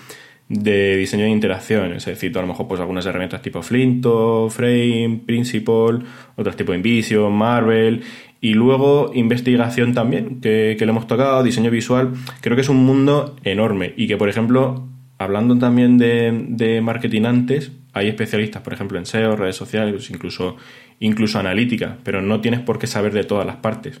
diseño de interacción, es decir, a lo mejor pues algunas herramientas tipo Flinto, Frame, Principal, otros tipo InVision, Marvel, y luego investigación también, que, que le hemos tocado, diseño visual, creo que es un mundo enorme. Y que, por ejemplo, hablando también de, de marketing antes, hay especialistas, por ejemplo, en SEO, redes sociales, incluso, incluso analítica, pero no tienes por qué saber de todas las partes.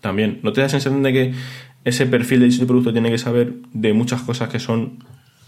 También, ¿no te da la sensación de que ese perfil de diseño de producto tiene que saber de muchas cosas que son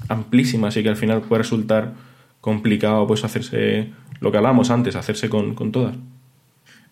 amplísimas y que al final puede resultar complicado pues hacerse lo que hablábamos antes, hacerse con, con todas?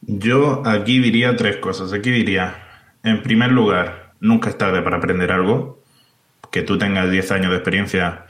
Yo aquí diría tres cosas. Aquí diría, en primer lugar, nunca es tarde para aprender algo. Que tú tengas 10 años de experiencia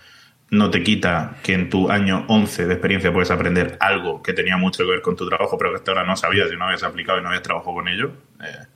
no te quita que en tu año 11 de experiencia puedes aprender algo que tenía mucho que ver con tu trabajo, pero que hasta ahora no sabías y no habías aplicado y no habías trabajado con ello. Eh,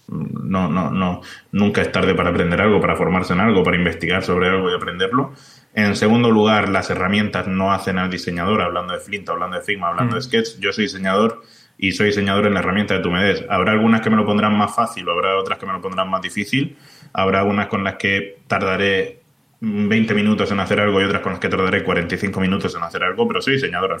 no, no, no, nunca es tarde para aprender algo, para formarse en algo, para investigar sobre algo y aprenderlo. En segundo lugar, las herramientas no hacen al diseñador, hablando de Flint, hablando de Figma, hablando de mm. Sketch. Yo soy diseñador y soy diseñador en la herramienta de tu Medes. Habrá algunas que me lo pondrán más fácil, habrá otras que me lo pondrán más difícil, habrá algunas con las que tardaré 20 minutos en hacer algo y otras con las que tardaré 45 minutos en hacer algo, pero soy diseñador al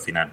final.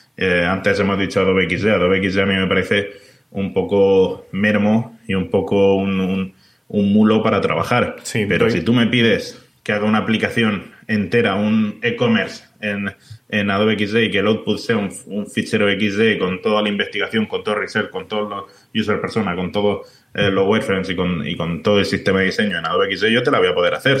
Eh, antes hemos dicho Adobe XD. Adobe XD a mí me parece un poco mermo y un poco un, un, mulo para trabajar. pero si tú me pides que haga una aplicación entera, un e-commerce en, en, Adobe XD y que el output sea un, fichero XD con toda la investigación, con todo el research, con todos los user persona, con todos eh, los wireframes y con, y con todo el sistema de diseño en Adobe XD, yo te la voy a poder hacer,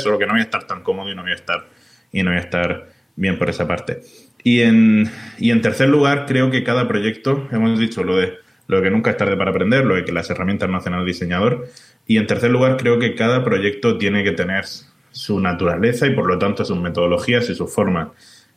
solo que no voy a estar tan cómodo y no voy a estar, y no voy a estar bien por esa parte. Y en, y en tercer lugar, creo que cada proyecto, hemos dicho lo de lo que nunca es tarde para aprender, lo de que las herramientas no hacen al diseñador. Y en tercer lugar, creo que cada proyecto tiene que tener su naturaleza y por lo tanto sus metodologías y sus formas.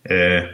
Eh,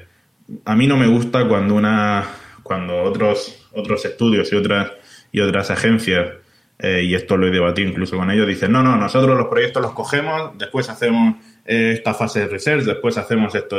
a mí no me gusta cuando una cuando otros otros estudios y otras y otras agencias eh, y esto lo he debatido incluso con ellos dicen no no nosotros los proyectos los cogemos después hacemos esta fase de research, después hacemos esto,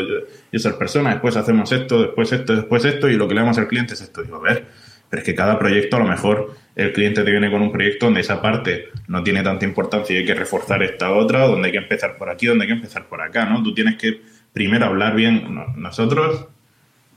user persona, después hacemos esto, después esto, después esto, y lo que le damos al cliente es esto. Digo, a ver, pero es que cada proyecto a lo mejor el cliente te viene con un proyecto donde esa parte no tiene tanta importancia y hay que reforzar esta otra, donde hay que empezar por aquí, donde hay que empezar por acá, ¿no? Tú tienes que primero hablar bien. Nosotros,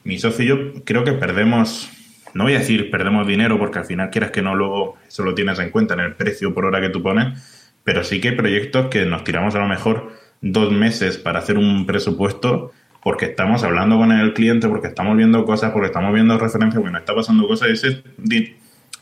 mi socio y yo, creo que perdemos, no voy a decir perdemos dinero porque al final quieras que no, luego eso lo tienes en cuenta en el precio por hora que tú pones, pero sí que hay proyectos que nos tiramos a lo mejor dos meses para hacer un presupuesto porque estamos hablando con el cliente, porque estamos viendo cosas, porque estamos viendo referencias, porque nos está pasando cosas. Ese,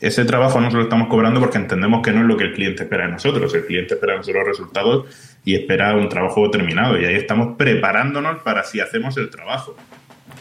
ese trabajo no se lo estamos cobrando porque entendemos que no es lo que el cliente espera de nosotros. El cliente espera nosotros resultados y espera un trabajo terminado. Y ahí estamos preparándonos para si hacemos el trabajo.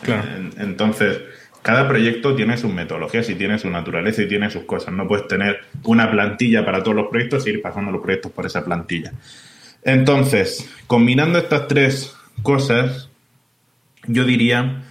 Claro. Entonces, cada proyecto tiene sus metodologías y tiene su naturaleza y tiene sus cosas. No puedes tener una plantilla para todos los proyectos y ir pasando los proyectos por esa plantilla. Entonces, combinando estas tres cosas, yo diría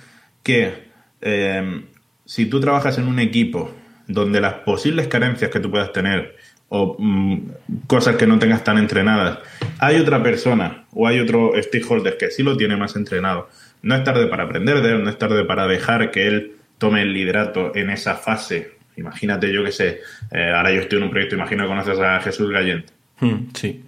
que eh, si tú trabajas en un equipo donde las posibles carencias que tú puedas tener o mm, cosas que no tengas tan entrenadas, hay otra persona o hay otro stakeholder que sí lo tiene más entrenado, no es tarde para aprender de él, no es tarde para dejar que él tome el liderato en esa fase. Imagínate, yo que sé, eh, ahora yo estoy en un proyecto, imagino que conoces a Jesús Gallent. Hmm, sí.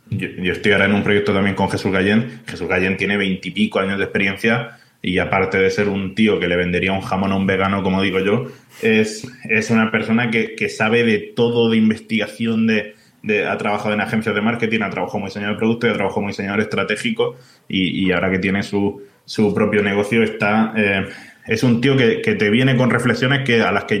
Yo, estoy ahora en un proyecto también con Jesús Gallén. Jesús Gallén tiene veintipico años de experiencia y aparte de ser un tío que le vendería un jamón a un vegano, como digo yo, es, es una persona que, que sabe de todo de investigación, de, de, ha trabajado en agencias de marketing, ha trabajado como diseñador de producto, ha trabajado como diseñador estratégico y, y ahora que tiene su, su propio negocio está... Eh, es un tío que, que, te viene con reflexiones que, a las que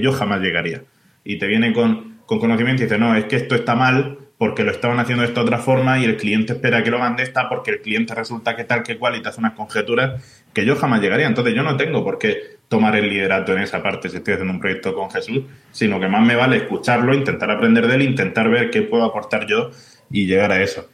yo jamás llegaría. Y te viene con, con conocimiento y dice, no, es que esto está mal, porque lo estaban haciendo de esta otra forma y el cliente espera que lo hagan de esta porque el cliente resulta que tal que cual y te hace unas conjeturas que yo jamás llegaría. Entonces yo no tengo por qué tomar el liderato en esa parte si estoy haciendo un proyecto con Jesús, sino que más me vale escucharlo, intentar aprender de él, intentar ver qué puedo aportar yo y llegar a eso.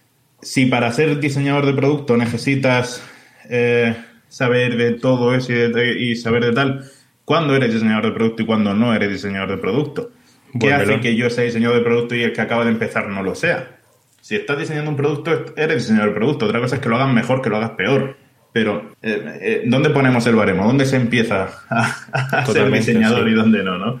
Si para ser diseñador de producto necesitas eh, saber de todo eso y, y saber de tal, ¿cuándo eres diseñador de producto y cuándo no eres diseñador de producto? ¿Qué hace que yo sea diseñador de producto y el que acaba de empezar no lo sea? Si estás diseñando un producto, eres diseñador de producto. Otra cosa es que lo hagas mejor, que lo hagas peor. Pero, eh, eh, ¿dónde ponemos el baremo? ¿Dónde se empieza a, ser diseñador y dónde no, no?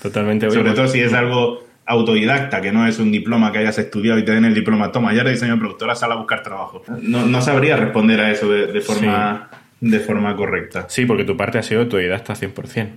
Totalmente. Sobre todo si es algo autodidacta, que no es un diploma que hayas estudiado y te den el diploma, toma, ya eres diseñador de producto, ahora sal a buscar trabajo. No, sabría responder a eso de, forma, de forma correcta. Sí, porque tu parte ha sido autodidacta 100%.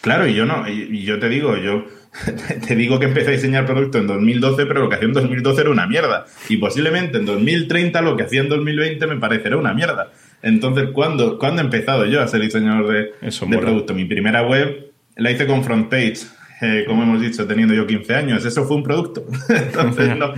Claro, y yo no, y yo te digo, yo te digo que empecé a diseñar producto en 2012, pero lo que hacía en 2012 era una mierda. Y posiblemente en 2030 lo que hacía en 2020 me parecerá una mierda. Entonces, ¿cuándo, ¿cuándo he empezado yo a ser diseñador de, de producto? Mi primera web la hice con FrontPage, eh, como hemos dicho, teniendo yo 15 años. Eso fue un producto. Entonces, no.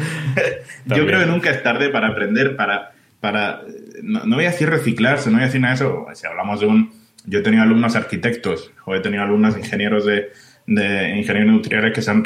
yo creo que nunca es tarde para aprender, para... para no, no voy a decir reciclarse, no voy a decir nada de eso. Si hablamos de un... Yo he tenido alumnos arquitectos o he tenido alumnos ingenieros de, de ingenieros industriales que se, han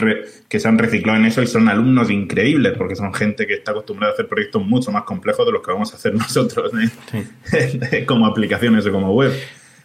que se han reciclado en eso y son alumnos increíbles porque son gente que está acostumbrada a hacer proyectos mucho más complejos de los que vamos a hacer nosotros ¿eh? como aplicaciones o como web.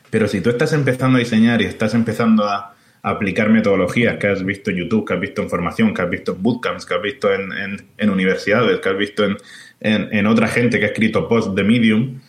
Pero si tú estás empezando a diseñar y estás empezando a, aplicar metodologías que has visto en YouTube, que has visto en formación, que has visto en bootcamps, que has visto en, en, universidades, que has visto en, en, otra gente que ha escrito post de Medium,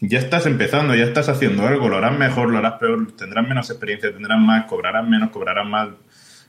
ya estás empezando, ya estás haciendo algo, lo harás mejor, lo harás peor, tendrás menos experiencia, tendrás más, cobrarás menos, cobrarás más,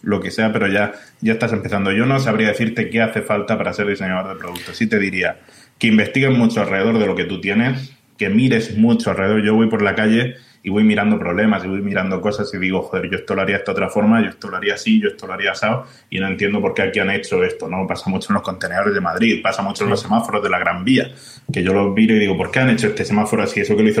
lo que sea, pero ya, ya estás empezando. Yo no sabría decirte qué hace falta para ser diseñador de productos. Sí te diría que investigues mucho alrededor de lo que tú tienes, que mires mucho alrededor. Yo voy por la calle y voy mirando problemas y voy mirando cosas y digo, joder, yo esto lo haría de esta otra forma, yo esto lo haría así, yo esto lo haría asado y no entiendo por qué aquí han hecho esto, ¿no? Pasa mucho en los contenedores de Madrid, pasa mucho en los semáforos de la Gran Vía, que yo los miro y digo, ¿por qué han hecho este semáforo así? Eso que lo hizo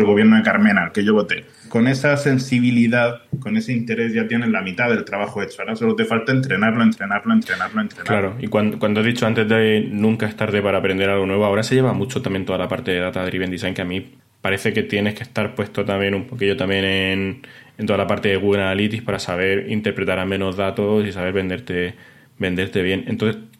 el gobierno de Carmena, el que yo voté. Con esa sensibilidad, con ese interés ya tienes la mitad del trabajo hecho. Ahora solo te falta entrenarlo, entrenarlo, entrenarlo, entrenarlo. Claro, y cuando, cuando he dicho antes de nunca es tarde para aprender algo nuevo, ahora se lleva mucho también toda la parte de Data Driven Design que a mí parece que tienes que estar puesto también un poquillo también en, en toda la parte de Google Analytics para saber interpretar a menos datos y saber venderte, venderte bien. Entonces,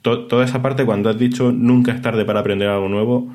toda esa parte, cuando has dicho nunca es tarde para aprender algo nuevo,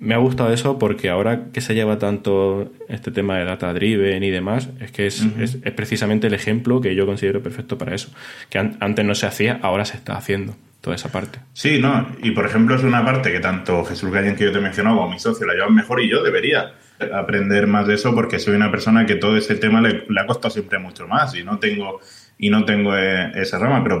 me ha gustado eso porque ahora que se lleva tanto este tema de data driven y demás, es que es, es, precisamente el ejemplo que yo considero perfecto para eso. Que antes no se hacía, ahora se está haciendo toda esa parte. Sí, no, y por ejemplo es una parte que tanto Jesús Gallen que yo te he mencionado como mi socio la llevan mejor y yo debería aprender más de eso porque soy una persona que todo ese tema le, ha costado siempre mucho más y no tengo y no tengo eh, esa rama, pero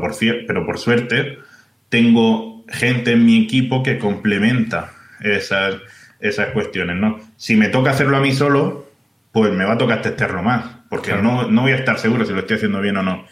por, pero por suerte tengo gente en mi equipo que complementa esas, esas cuestiones, ¿no? Si me toca hacerlo a mí solo, pues me va a tocar testearlo más, porque no, no voy a estar seguro si lo estoy haciendo bien o no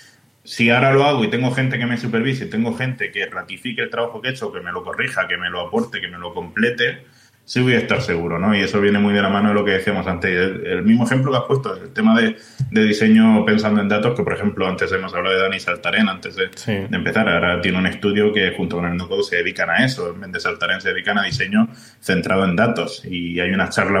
si ahora lo hago y tengo gente que me supervise, tengo gente que ratifique el trabajo que he hecho, que me lo corrija, que me lo aporte, que me lo complete, sí voy a estar seguro, ¿no? Y eso viene muy de la mano de lo que decíamos antes. El, mismo ejemplo que has puesto, el tema de, diseño pensando en datos, que por ejemplo antes hemos hablado de Dani Saltarén, antes de, empezar, ahora tiene un estudio que junto con el NoCode se dedican a eso, en vez de Saltarén se dedican a diseño centrado en datos. Y hay una charla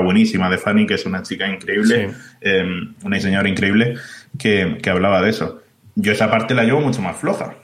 buenísima de Fanny, que es una chica increíble, em, una diseñadora increíble, que, que hablaba de eso yo esa parte la llevo mucho más floja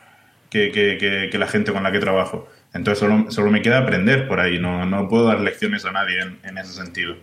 que, que, que, la gente con la que trabajo. Entonces solo, solo, me queda aprender por ahí, no, no puedo dar lecciones a nadie en, ese sentido.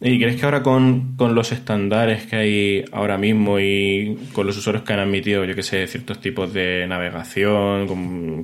¿Y crees que ahora con, con, los estándares que hay ahora mismo y con los usuarios que han admitido, yo que sé, ciertos tipos de navegación,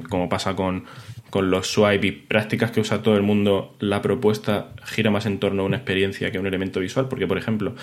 como pasa con, con los swipe y prácticas que usa todo el mundo, la propuesta gira más en torno a una experiencia que a un elemento visual. Porque, por ejemplo,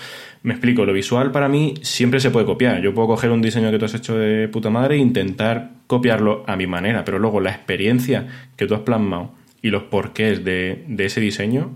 me explico, lo visual para mí siempre se puede copiar. Yo puedo coger un diseño que tú has hecho de puta madre e intentar copiarlo a mi manera, pero luego la experiencia que tú has plasmado y los porqués de, de ese diseño,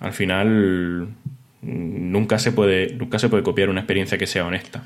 al final nunca se puede, nunca se puede copiar una experiencia que sea honesta.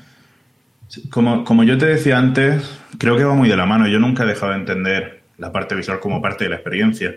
Como, como yo te decía antes, creo que va muy de la mano. Yo nunca he dejado de entender la parte visual como parte de la experiencia.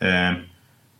Eh,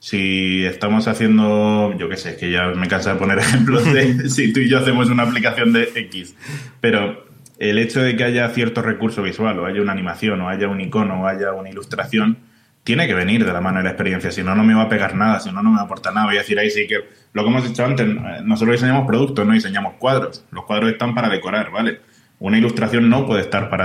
si estamos haciendo, yo qué sé, que ya me cansa de poner ejemplos de si tú y yo hacemos una aplicación de X, pero el hecho de que haya cierto recurso visual, o haya una animación, o haya un icono, o haya una ilustración, tiene que venir de la mano de la experiencia, si no, no me va a pegar nada, si no, no me va a aportar nada. Voy a decir ahí sí que lo que hemos dicho antes, eh, nosotros diseñamos productos, no diseñamos cuadros. Los cuadros están para decorar, ¿vale? Una ilustración no puede estar para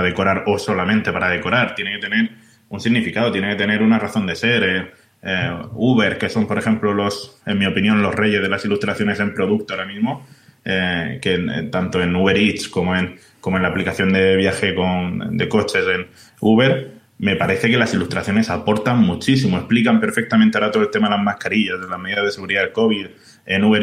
decorar o solamente para decorar, tiene que tener un significado, tiene que tener una razón de ser. Eh, eh, Uber, que son, por ejemplo, los, en mi opinión, los reyes de las ilustraciones en producto ahora mismo, eh, que tanto en Uber Eats como en, como en la aplicación de viaje con, de coches en Uber, me parece que las ilustraciones aportan muchísimo, explican perfectamente ahora todo el tema de las mascarillas, de las medidas de seguridad del COVID. En Uber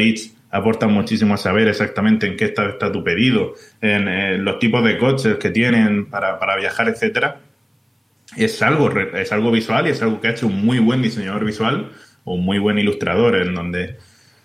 Eats aportan muchísimo a saber exactamente en qué está tu pedido, en, los tipos de coches que tienen para, para viajar, etcétera es algo, es algo visual y es algo que ha hecho un muy buen diseñador visual o un muy buen ilustrador en donde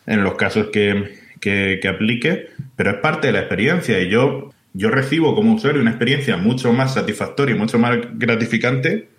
en los casos que, que, aplique, pero es parte de la experiencia y yo, yo recibo como usuario una experiencia mucho más satisfactoria y mucho más gratificante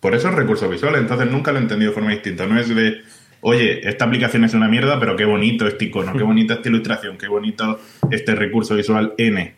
por esos recursos visuales. Entonces nunca lo he entendido de forma distinta. No es de, oye, esta aplicación es una mierda, pero qué bonito este icono, qué bonita esta ilustración, qué bonito este recurso visual N.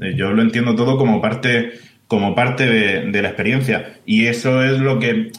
Eh, yo lo entiendo todo como parte como parte de, la experiencia. Y eso es lo que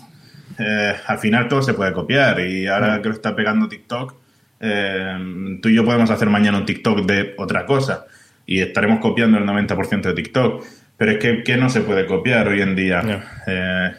eh, al final todo se puede copiar. Y ahora que lo está pegando TikTok, eh, tú y yo podemos hacer mañana un TikTok de otra cosa. Y estaremos copiando el 90% de TikTok. Pero es que, ¿qué no se puede copiar hoy en día? Eh,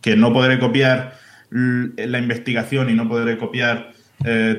que no podré copiar la investigación y no podré copiar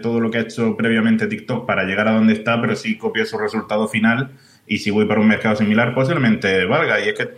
todo lo que ha hecho previamente TikTok para llegar a donde está, pero sí copio su resultado final y si voy para un mercado similar posiblemente valga. Y es que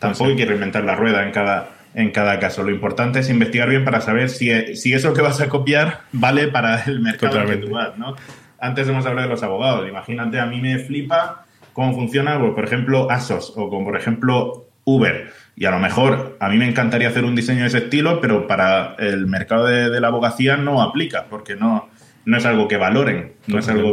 Tampoco hay que reinventar la rueda en cada, en cada caso. Lo importante es investigar bien para saber si, si eso que vas a copiar vale para el mercado que tú vas, ¿no? Antes hemos hablado de los abogados. Imagínate, a mí me flipa cómo funciona, pues, por ejemplo, ASOS o como por ejemplo Uber. Y a lo mejor a mí me encantaría hacer un diseño de ese estilo, pero para el mercado de, la abogacía no aplica, porque no, no es algo que valoren, no es algo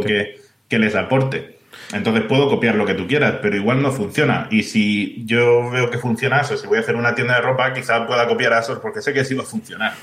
que, que les aporte. Entonces puedo copiar lo que tú quieras, pero igual no funciona. Y si yo veo que funciona ASOS, si voy a hacer una tienda de ropa, quizás pueda copiar ASOS porque sé que sí va a funcionar.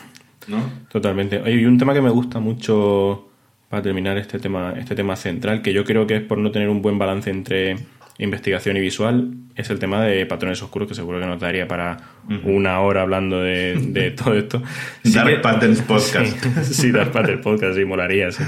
¿no? Totalmente. Hay un tema que me gusta mucho para terminar este tema, este tema central, que yo creo que es por no tener un buen balance entre investigación y visual, es el tema de patrones oscuros, que seguro que nos daría para una hora hablando de, todo esto. Dark Patterns Podcast. Sí, Dark Patterns Podcast, sí, molaría, sí.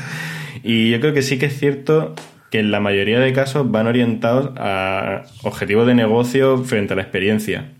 Y yo creo que sí que es cierto que en la mayoría de casos van orientados a objetivos de negocio frente a la experiencia.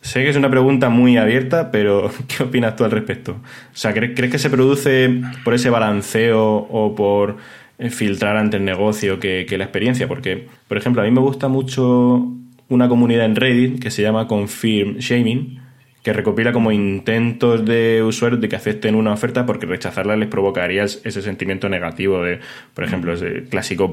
Sé que es una pregunta muy abierta, pero ¿qué opinas tú al respecto? O sea, ¿crees, que se produce por ese balanceo o por eh, filtrar ante el negocio que, que la experiencia? Porque, por ejemplo, a mí me gusta mucho una comunidad en Reddit que se llama Confirm Shaming, que recopila como intentos de usuarios de que acepten una oferta porque rechazarla les provocaría ese sentimiento negativo de, por ejemplo, ese clásico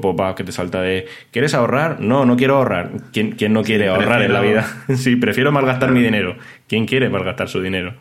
pop-up que te salta de ¿quieres ahorrar? No, no quiero ahorrar. ¿Quién, quién no quiere ahorrar en la vida? sí, prefiero malgastar mi dinero. ¿Quién quiere malgastar su dinero?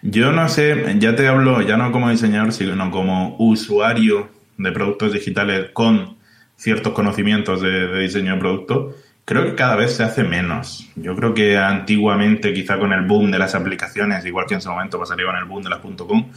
Yo no sé, ya te hablo, ya no como diseñador, sino como usuario de productos digitales con ciertos conocimientos de, de diseño de producto Creo que cada vez se hace menos. Yo creo que antiguamente, quizá con el boom de las aplicaciones, igual que en su momento pasaría con el boom de las .com,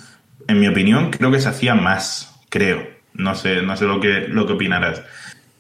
en mi opinión, creo que se hacía más, creo. No sé, no sé lo que, lo que opinarás.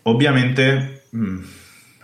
Obviamente, mm,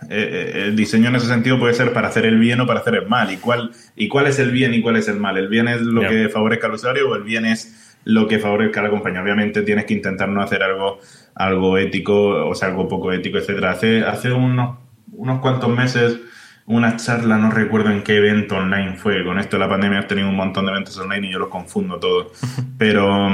eh, eh, el diseño en ese sentido puede ser para hacer el bien o para hacer el mal. ¿Y cuál, y cuál es el bien y cuál es el mal? ¿El bien es lo que favorezca al usuario o el bien es lo que favorezca a la compañía? Obviamente tienes que intentar no hacer algo, algo ético, o sea, algo poco ético, etcétera. Hace, hace unos unos cuantos meses una charla, no recuerdo en qué evento online fue. Con esto de la pandemia he tenido un montón de eventos online y yo los confundo todos. Pero,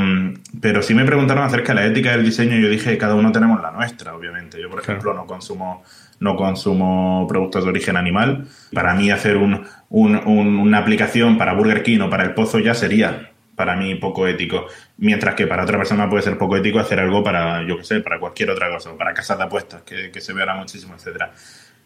pero sí me preguntaron acerca de la ética del diseño y yo dije, cada uno tenemos la nuestra, obviamente. Yo, por ejemplo, no consumo no consumo productos de origen animal. Para mí hacer un, una aplicación para Burger King o para el Pozo ya sería para mí poco ético. Mientras que para otra persona puede ser poco ético hacer algo para, yo qué sé, para cualquier otra cosa, para casas de apuestas, que, que se verá muchísimo, etcétera.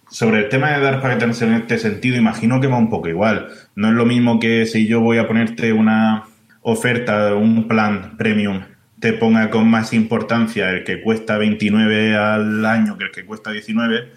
Sobre el tema de dar paquetes en este sentido, imagino que va un poco igual. No es lo mismo que si yo voy a ponerte una oferta, un plan premium, te ponga con más importancia el que cuesta 29 al año que el que cuesta 19,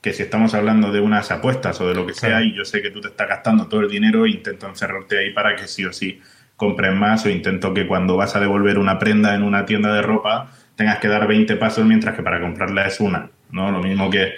que si estamos hablando de unas apuestas o de lo que sea, y yo sé que tú te estás gastando todo el dinero, intento encerrarte ahí para que sí o sí compres más, o intento que cuando vas a devolver una prenda en una tienda de ropa tengas que dar 20 pasos, mientras que para comprarla es una. ¿no? Lo mismo que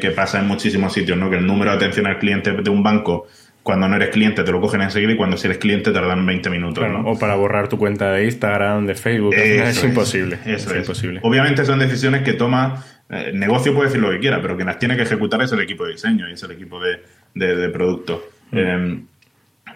que, pasa en muchísimos sitios, ¿no? Que el número de atención al cliente de un banco cuando no eres cliente te lo cogen enseguida y cuando si eres cliente tardan 20 minutos. O para borrar tu cuenta de Instagram, de Facebook. es, imposible. Eso es, imposible. Obviamente son decisiones que toma. eh, negocio puede decir lo que quiera, pero quien las tiene que ejecutar es el equipo de diseño y es el equipo de, de, producto. Mm. Em,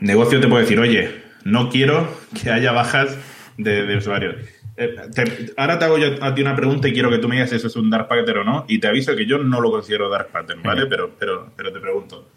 negocio te puede decir, oye, no quiero que haya bajas de, de usuarios eh, ahora te hago yo a ti una pregunta y quiero que tú me digas si eso es un dark pattern o no. Y te aviso que yo no lo considero dark pattern, ¿vale? Pero, pero, pero te pregunto.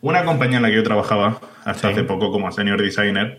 Una compañía en la que yo trabajaba hasta hace poco como senior designer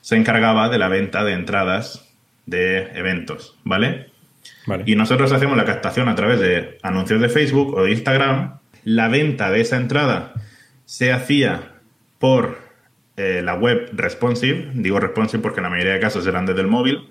se encargaba de la venta de entradas de eventos, ¿vale? Vale. Y nosotros hacemos la captación a través de anuncios de Facebook o de Instagram. La venta de esa entrada se hacía por eh, la web responsive. Digo responsive porque en la mayoría de casos eran desde el móvil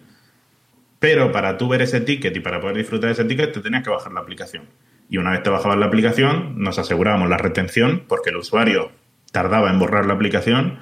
pero para tú ver ese ticket y para poder disfrutar de ese ticket, te tenías que bajar la aplicación. Y una vez te bajabas la aplicación, nos asegurábamos la retención, porque el usuario tardaba en borrar la aplicación.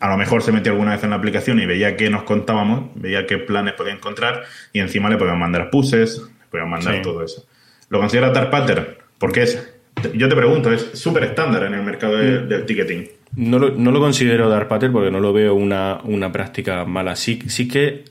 A lo mejor se metía alguna vez en la aplicación y veía qué nos contábamos, veía qué planes podía encontrar y encima le podían mandar pushes, le podían mandar todo eso. ¿Lo considera Dark Pattern? Porque es, yo te pregunto, es súper estándar en el mercado mm. del ticketing. No lo, no lo considero Dark Pattern porque no lo veo una, una práctica mala. Sí, sí que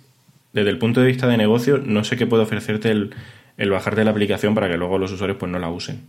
desde el punto de vista de negocio, no sé qué puede ofrecerte el, el bajarte la aplicación para que luego los usuarios pues no la usen.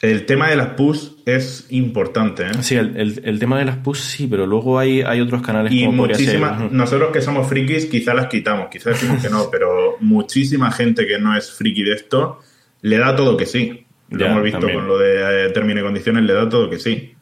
El tema de las push es importante. ¿eh? Sí, el, tema de las push sí, pero luego hay, hay otros canales y como muchísimas, Nosotros que somos frikis quizás las quitamos, quizás decimos que no, pero muchísima gente que no es friki de esto le da todo que sí. Lo hemos visto con lo de eh, término y condiciones, le da todo que sí.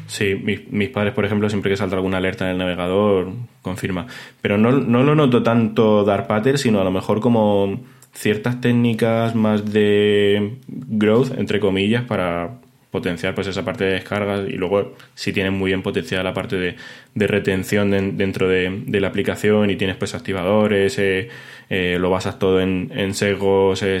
Sí, mis, padres, por ejemplo, siempre que salta alguna alerta en el navegador, confirma. Pero no, no lo noto tanto dar pater, sino a lo mejor como ciertas técnicas más de growth, entre comillas, para potenciar pues esa parte de descargas y luego si tienes muy bien potenciada la parte de, retención dentro de, la aplicación y tienes pues activadores, eh, eh, lo basas todo en, en sesgos eh,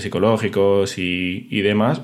psicológicos y, y, demás,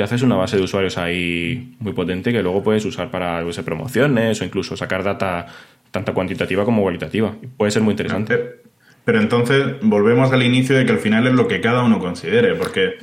te haces una base de usuarios ahí muy potente que luego puedes usar para pues, promociones o incluso sacar data tanto cuantitativa como cualitativa. Puede ser muy interesante. Pero entonces volvemos al inicio de que al final es lo que cada uno considere, porque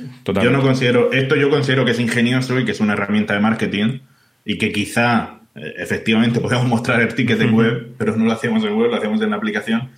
yo no considero, esto yo considero que es ingenioso y que es una herramienta de marketing y que quizá eh, efectivamente podemos mostrar el ticket de web, pero no lo hacemos en web, lo hacemos en la aplicación.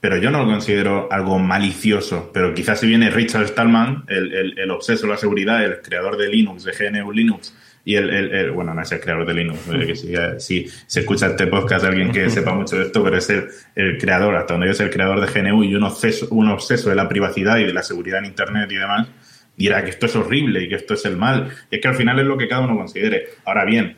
Pero yo no lo considero algo malicioso. Pero quizás si viene Richard Stallman, el, el, el obseso de la seguridad, el creador de Linux, de GNU Linux, y el, el, bueno, no es el creador de Linux, que si, si, se escucha este podcast alguien que sepa mucho de esto, pero es el, creador, hasta donde yo es el creador de GNU y un obseso, un obseso de la privacidad y de la seguridad en Internet y demás, dirá que esto es horrible y que esto es el mal. Y es que al final es lo que cada uno considere. Ahora bien,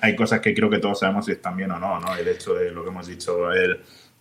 hay cosas que creo que todos sabemos si están bien o no, ¿no? El hecho de lo que hemos dicho,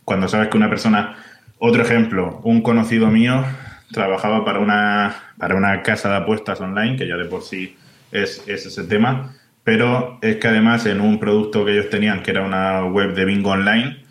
cuando sabes que una persona, otro ejemplo, un conocido mío trabajaba para una, para una casa de apuestas online, que ya de por sí es, es ese tema, pero es que además en un producto que ellos tenían, que era una web de bingo online,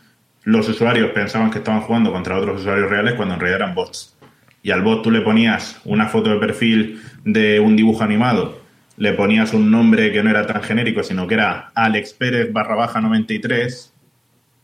los usuarios pensaban que estaban jugando contra otros usuarios reales cuando en realidad eran bots. Y al bot tú le ponías una foto de perfil de un dibujo animado, le ponías un nombre que no era tan genérico, sino que era Alex Pérez barra baja 93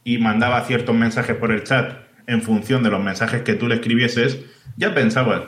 y mandaba ciertos mensajes por el chat en función de los mensajes que tú le escribieses, ya pensabas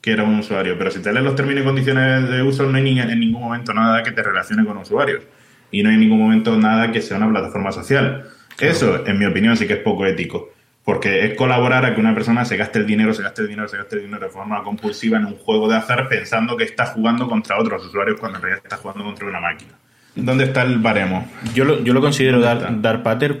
que era un usuario. Pero si te lees los términos y condiciones de uso, no hay en ningún momento nada que te relacione con usuarios. Y no hay en ningún momento nada que sea una plataforma social. Eso, en mi opinión, sí que es poco ético. Porque es colaborar a que una persona se gaste el dinero, se gaste el dinero, se gaste el dinero de forma compulsiva en un juego de azar pensando que está jugando contra otros usuarios cuando en realidad está jugando contra una máquina. ¿Dónde está el baremo? Yo lo, yo lo considero dar, dar pater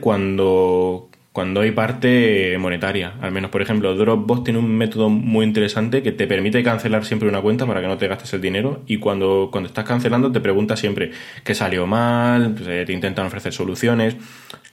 cuando, cuando hay parte monetaria. Al menos, por ejemplo, Dropbox tiene un método muy interesante que te permite cancelar siempre una cuenta para que no te gastes el dinero y cuando, cuando estás cancelando te pregunta siempre qué salió mal, pues, eh, te intentan ofrecer soluciones.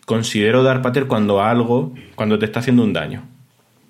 Considero dar pater cuando algo, cuando te está haciendo un daño.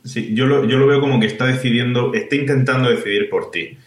Sí, yo lo, yo lo veo como que está decidiendo, está intentando decidir por ti.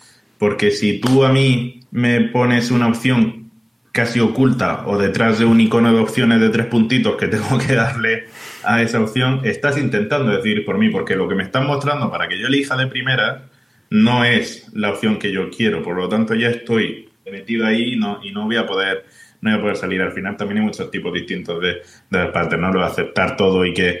Porque si tú a mí me pones una opción casi oculta o detrás de un icono de opciones de tres puntitos que tengo que darle a esa opción, estás intentando decidir por mí, porque lo que me están mostrando para que yo elija de primera no es la opción que yo quiero, por lo tanto ya estoy metido ahí y no, y no voy a poder no voy a poder salir. Al final también hay muchos tipos distintos de, de partes, ¿no? Lo de aceptar todo y que,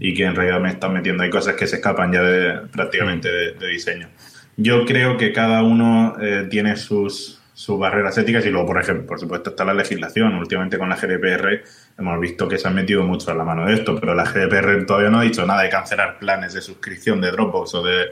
y que en realidad me están metiendo. Hay cosas que se escapan ya de, prácticamente de, diseño. Yo creo que cada uno eh, tiene sus, sus barreras éticas y luego, por ejemplo, por supuesto está la legislación. Últimamente con la GDPR hemos visto que se han metido mucho a la mano de esto, pero la GDPR todavía no ha dicho nada de cancelar planes de suscripción de Dropbox o de,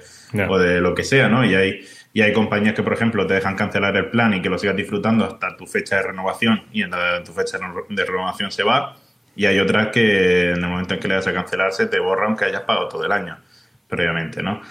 o de lo que sea, ¿no? Y hay, y hay compañías que, por ejemplo, te dejan cancelar el plan y que lo sigas disfrutando hasta tu fecha de renovación y en, tu fecha de renovación se va. Y hay otras que en el momento en que le das a cancelarse te borran que hayas pagado todo el año previamente, ¿no?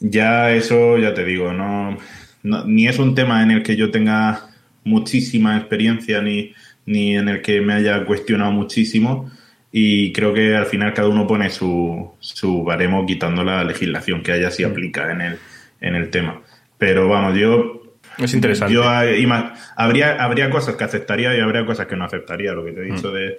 Ya eso, ya te digo, no ni es un tema en el que yo tenga muchísima experiencia ni, ni en el que me haya cuestionado muchísimo y creo que al final cada uno pone su, su baremo quitando la legislación que haya si mm. aplica en el, en el tema. Pero vamos, yo... Es interesante. Yo habría, habría cosas que aceptaría y habría cosas que no aceptaría. Lo que te he dicho mm. de,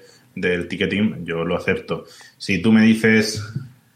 del ticketing, yo lo acepto. Si tú me dices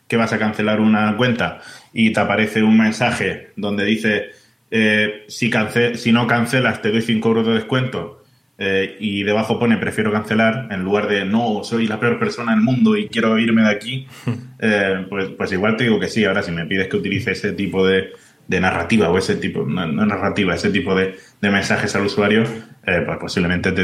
que vas a cancelar una cuenta y te aparece un mensaje donde dice eh, si, si no cancelas te doy 5 euros de descuento eh, y debajo pone prefiero cancelar en lugar de no, soy la peor persona del mundo y quiero irme de aquí, eh, pues, pues igual te digo que sí. Ahora, si me pides que utilice ese tipo de, narrativa o ese tipo, no, narrativa, ese tipo de, mensajes al usuario, pues posiblemente te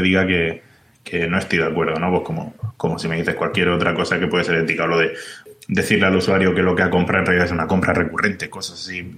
diga que, no estoy de acuerdo, ¿no? Pues como, como si me dices cualquier otra cosa que puede ser ética o lo de decirle al usuario que lo que ha comprado en realidad es una compra recurrente, cosas así.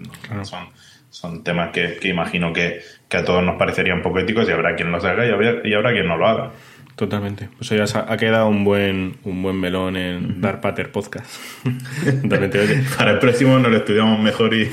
Son, son temas que, imagino que, a todos nos parecerían poco éticos y habrá quien los haga y habrá, quien no lo haga. Totalmente. Pues ya ha quedado un buen, un buen melón en Dar Pater Podcast. Para el próximo nos lo estudiamos mejor y,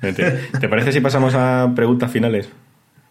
¿Te parece si pasamos a preguntas finales?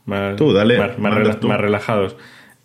Más, tú, dale. Más, más relajados.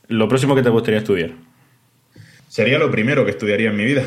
Lo próximo que te gustaría estudiar. Sería lo primero que estudiaría en mi vida.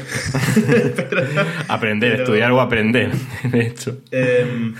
aprender, estudiar o aprender, de hecho. Em,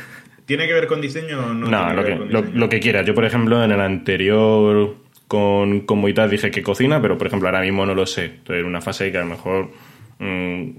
¿Tiene que ver con diseño o no? No, lo que, lo, que, quieras. Yo, por ejemplo, en el anterior con, con dije que cocina, pero por ejemplo ahora mismo no lo sé. Estoy en una fase que a lo mejor mm,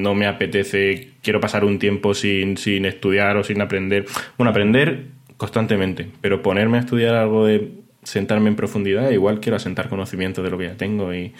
no me apetece, quiero pasar un tiempo sin, sin estudiar o sin aprender. Bueno, aprender constantemente, pero ponerme a estudiar algo de sentarme en profundidad, igual quiero asentar conocimiento de lo que ya tengo y,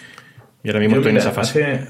ahora mismo estoy en esa fase. Hace,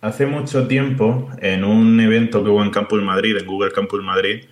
hace, mucho tiempo, en un evento que hubo en Campus Madrid, en Google Campus Madrid,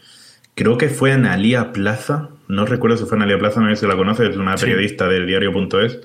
creo que fue en Alía Plaza, no recuerdo si fue en Alía Plaza, no sé si la conoce, es una periodista del diario.es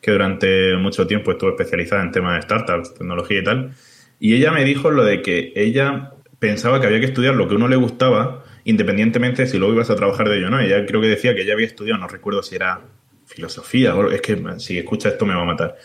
que durante mucho tiempo estuvo especializada en temas de startups, tecnología y tal. Y ella me dijo lo de que ella pensaba que había que estudiar lo que uno le gustaba, independientemente de si luego ibas a trabajar de ello o no. Ella creo que decía que ella había estudiado, no recuerdo si era filosofía, es que si escucha esto me va a matar.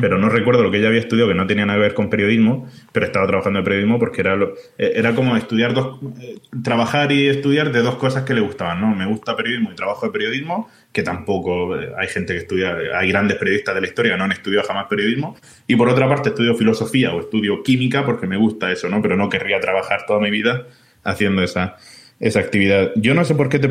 Pero no recuerdo lo que ella había estudiado, que no tenía nada que ver con periodismo, pero estaba trabajando en periodismo porque era, lo, eh, era como estudiar dos, eh, trabajar y estudiar de dos cosas que le gustaban, ¿no? Me gusta periodismo y trabajo de periodismo, que tampoco eh, hay gente que estudia, hay grandes periodistas de la historia que no han estudiado jamás periodismo, y por otra parte estudio filosofía o estudio química porque me gusta eso, ¿no? Pero no querría trabajar toda mi vida haciendo esa esa actividad. Yo no sé por qué te he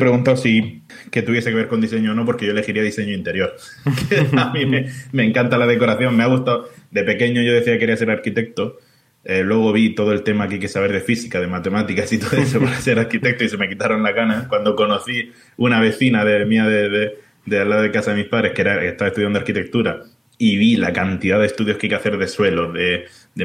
preguntado si que tuviese que ver con diseño o no, porque yo elegiría diseño interior. a mí me, encanta la decoración, me ha gustado. De pequeño yo decía que quería ser arquitecto. Eh, luego vi todo el tema que hay que saber de física, de matemáticas y todo eso para ser arquitecto y se me quitaron la ganas. Cuando conocí una vecina de mía de, de, al lado de casa de mis padres que estaba estudiando arquitectura y vi la cantidad de estudios que hay que hacer de suelo, de, de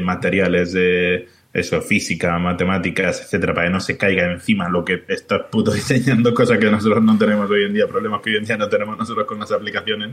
materiales, de eso, física, matemáticas, etcétera, para que no se caiga encima lo que estás puto diseñando, cosas que nosotros no tenemos hoy en día, problemas que hoy en día no tenemos nosotros con las aplicaciones.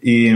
Y,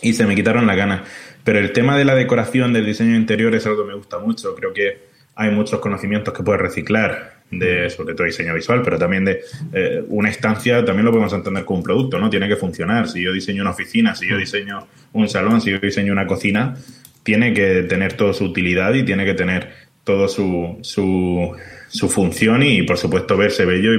y se me quitaron la ganas. Pero el tema de la decoración, del diseño interior es algo que me gusta mucho. Creo que hay muchos conocimientos que puedes reciclar, de, sobre todo diseño visual, pero también de eh, una estancia, también lo podemos entender como un producto, ¿no? Tiene que funcionar. Si yo diseño una oficina, si yo diseño un salón, si yo diseño una cocina, tiene que tener toda su utilidad y tiene que tener todo su, su, su, función y, por supuesto, verse bello y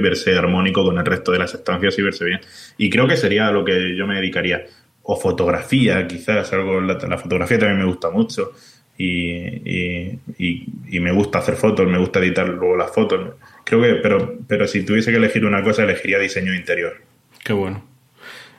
verse armónico con el resto de las estancias y verse bien. Y creo que sería a lo que yo me dedicaría. O fotografía, quizás, algo. La, fotografía también me gusta mucho. Y, y, me gusta hacer fotos, me gusta editar luego las fotos. Creo que, pero, pero si tuviese que elegir una cosa, elegiría diseño interior. Qué bueno.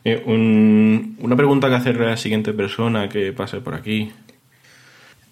Eh, un, una pregunta que hacerle a la siguiente persona que pase por aquí.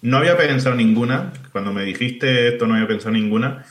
No había pensado ninguna, cuando me dijiste esto no había pensado ninguna,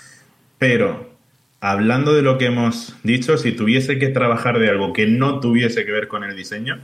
pero hablando de lo que hemos dicho, si tuviese que trabajar de algo que no tuviese que ver con el diseño,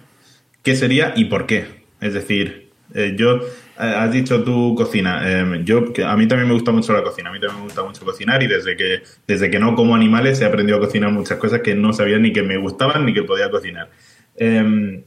¿qué sería y por qué? Es decir, eh, yo, eh, has dicho tu cocina, em, yo, a mí también me gusta mucho la cocina, a mí también me gusta mucho cocinar y desde que, desde que no como animales he aprendido a cocinar muchas cosas que no sabía ni que me gustaban ni que podía cocinar. Em,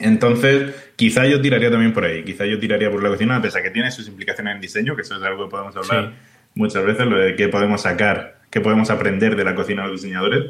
entonces, quizá yo tiraría también por ahí, quizá yo tiraría por la cocina, pese a que tiene sus implicaciones en diseño, que eso es algo que podemos hablar muchas veces, lo de qué podemos sacar, qué podemos aprender de la cocina de los diseñadores.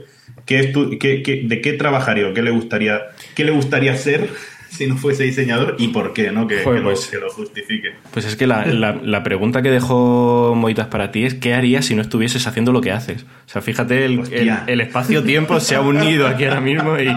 ¿Qué tu, qué, ¿De qué trabajaría o qué le gustaría, qué le gustaría ser si no fuese diseñador y por qué, ¿no? Que, pues, lo, justifique. Pues es que la, la, pregunta que dejó Moitas para ti es ¿qué harías si no estuvieses haciendo lo que haces? O sea, fíjate, el, el, espacio-tiempo se ha unido aquí ahora mismo y,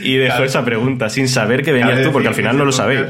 y dejó esa pregunta sin saber que venías tú, porque al final no lo sabéis.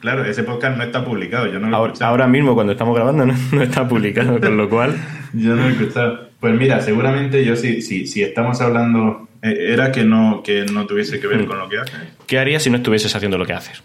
Claro, ese podcast no está publicado, yo no lo ahora, ahora mismo, cuando estamos grabando, no, está publicado, con lo cual... yo no lo he escuchado. Pues mira, seguramente yo si, si, si estamos hablando era que no, que no tuviese que ver mm. con lo que haces. ¿Qué harías si no estuvieses haciendo lo que haces?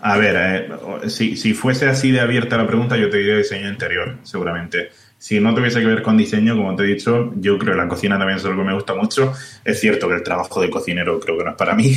A ver, eh, si, si, fuese así de abierta la pregunta, yo te diría diseño interior, seguramente. Si no tuviese que ver con diseño, como te he dicho, yo creo que la cocina también es algo que me gusta mucho. Es cierto que el trabajo de cocinero creo que no es para mí,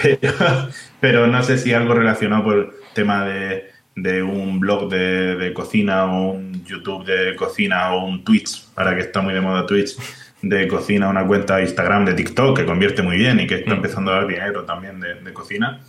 pero, no sé si algo relacionado por el tema de, de un blog de, de, cocina o un YouTube de cocina o un Twitch, para que está muy de moda Twitch de cocina, una cuenta de Instagram, de TikTok, que convierte muy bien y que está mm. empezando a dar dinero también de, cocina.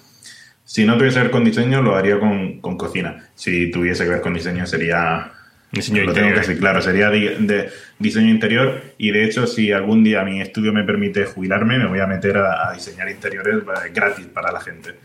Si no tuviese que ver con diseño, lo haría con, cocina. Si tuviese que ver con diseño, sería... Diseño lo tengo que decir, claro, sería de, diseño interior y de hecho si algún día mi estudio me permite jubilarme me voy a meter a, diseñar interiores gratis para la gente.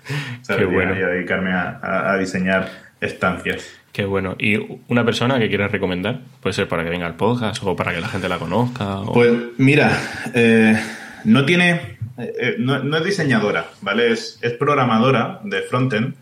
Qué bueno. Y a dedicarme a diseñar estancias. Qué bueno. ¿Y una persona que quieras recomendar? Puede ser para que venga al podcast o para que la gente la conozca. Pues mira, eh, no tiene. Eh, no, es diseñadora, ¿vale? Es, programadora de frontend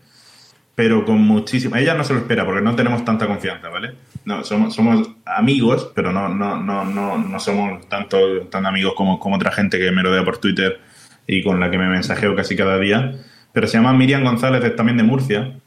pero con muchísima. Ella no se lo espera porque no tenemos tanta confianza, ¿vale? No, somos, somos amigos, pero no, no, no, no, no somos tanto, tan amigos como, como otra gente que me rodea por Twitter y con la que me mensajeo casi cada día. Pero se llama Miriam González, es también de Murcia,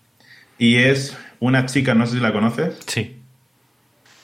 y es una chica, no sé si la conoces. Sí.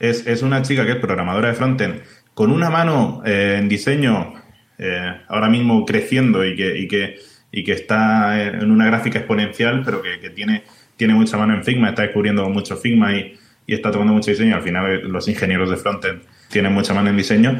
Es, es una chica que es programadora de frontend, con una mano eh, en diseño eh, ahora mismo creciendo y que, y que, y que está en una gráfica exponencial, pero que, que tiene, tiene mucha mano en Figma, está descubriendo mucho Figma y, y está tomando mucho diseño. Al final, eh, los ingenieros de frontend tienen mucha mano en diseño.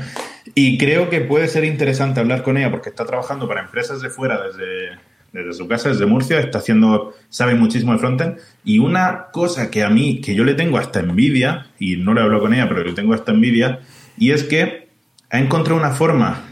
Y creo que puede ser interesante hablar con ella porque está trabajando para empresas de fuera desde, desde su casa, desde Murcia, está haciendo, sabe muchísimo de frontend. Y una cosa que a mí, que yo le tengo hasta envidia, y no le hablo con ella, pero le tengo hasta envidia, y es que ha encontrado una forma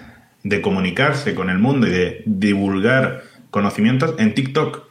de comunicarse con el mundo y de divulgar conocimientos en TikTok.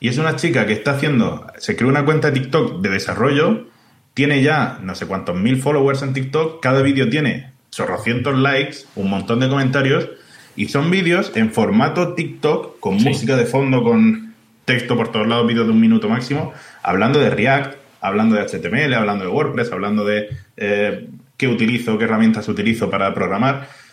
Y es una chica que está haciendo, se creó una cuenta de TikTok de desarrollo, tiene ya no sé cuántos mil followers en TikTok, cada vídeo tiene chorrocientos likes, un montón de comentarios, y son vídeos en formato TikTok, con música de fondo, con texto por todos lados, vídeos de un minuto máximo, hablando de React, hablando de HTML, hablando de WordPress, hablando de eh, qué utilizo, qué herramientas utilizo para programar.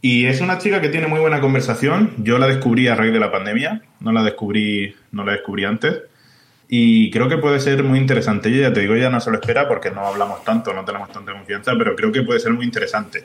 Y es una chica que tiene muy buena conversación. Yo la descubrí a raíz de la pandemia, no la descubrí, no la descubrí antes. Y creo que puede ser muy interesante. Ella, ya te digo, ya no se lo espera porque no hablamos tanto, no tenemos tanta confianza, pero creo que puede ser muy interesante.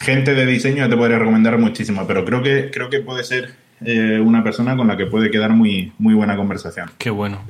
Gente de diseño te podría recomendar muchísimo, pero creo que, creo que puede ser eh, una persona con la que puede quedar muy, muy buena conversación. Qué bueno.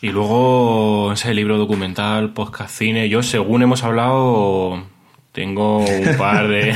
Y luego ese libro documental, podcast cine, yo según hemos hablado tengo un par de,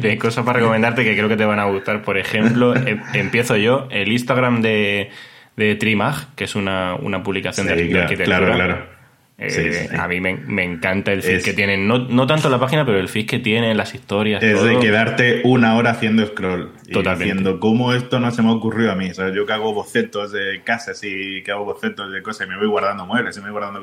de, cosas para recomendarte que creo que te van a gustar. Por ejemplo, em, empiezo yo, el Instagram de, de Trimag, que es una, una publicación de, arquitectura. Claro, claro. Eh, a mí me, encanta el feed que tienen, no, no, tanto la página, pero el feed que tienen, las historias. Es de quedarte una hora haciendo scroll. Totalmente. Y diciendo, ¿cómo esto no se me ha ocurrido a mí? O sea, yo que hago bocetos de casas y que hago bocetos de cosas y me voy guardando muebles y me voy guardando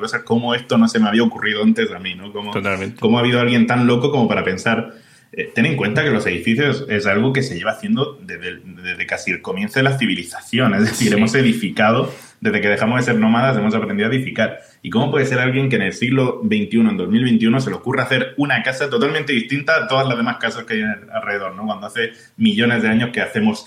cosas, ¿cómo esto no se me había ocurrido antes a mí? ¿no? ¿Cómo, Totalmente. ¿Cómo ha habido alguien tan loco como para pensar? Eh, ten en cuenta que los edificios es algo que se lleva haciendo desde, desde casi el comienzo de la civilización. Es decir, hemos edificado, desde que dejamos de ser nómadas, hemos aprendido a edificar ¿Y cómo puede ser alguien que en el siglo XXI, en 2021, se le ocurra hacer una casa totalmente distinta a todas las demás casas que hay alrededor, ¿no? Cuando hace millones de años que hacemos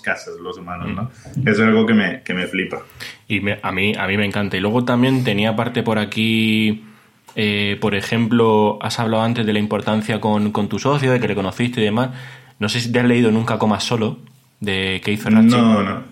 casas los humanos, ¿no? Eso es algo que me, que me flipa. Y a, mí, a mí me encanta. Y luego también tenía parte por aquí... Eh, por ejemplo, has hablado antes de la importancia con, con, tu socio, de que le conociste y demás. No sé si te has leído nunca Comas Solo, de Keith Fernandez. No, no.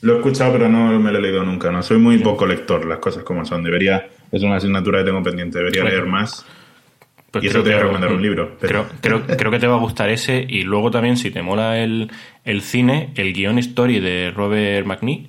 Lo he escuchado, pero no me lo he leído nunca. No soy muy poco lector, las cosas como son. Debería es una asignatura que tengo pendiente, debería leer más. Pues y eso te voy a recomendar un libro. Creo, creo, creo, que te va a gustar ese. Y luego también, si te mola el, el cine, el guion story de Robert McNee,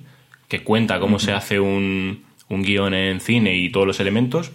que cuenta cómo se hace un, un guion en cine y todos los elementos.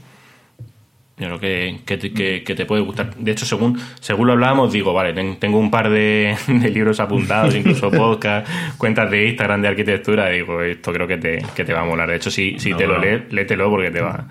Yo creo que, que, te puede gustar. De hecho, según, según lo hablábamos, digo, vale, tengo un par de, libros apuntados, incluso podcast, cuentas de Instagram de arquitectura. digo, esto creo que te, que te va a molar. De hecho, si, si te lo lees, léetelo porque te, va,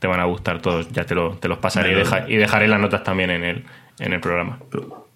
te van a gustar todos. Ya te, lo, te los pasaré y, y, dejaré las notas también en el, en el programa.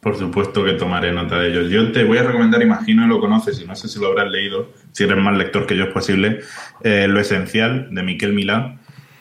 Por supuesto que tomaré nota de ellos. Yo te voy a recomendar, imagino lo conoces y no sé si lo habrás leído, si eres más lector que yo es posible, eh, Lo Esencial de Miquel Milán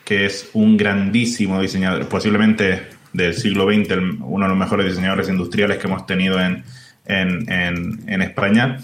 que es un grandísimo diseñador, posiblemente del siglo XX, uno de los mejores diseñadores industriales que hemos tenido en, en, España.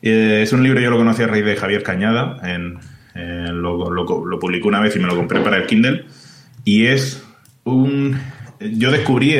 Eh, es un libro, yo lo conocí a raíz de Javier Cañada, en, lo, lo, publicó una vez y me lo compré para el Kindle, y es un... Yo descubrí,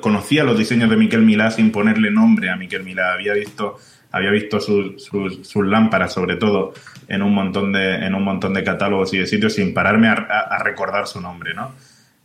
conocía los diseños de Miquel Milá sin ponerle nombre a Miquel Milá, había visto había visto sus, lámparas, sobre todo, en un, montón de, en un montón de catálogos y de sitios sin pararme a, recordar su nombre, ¿no?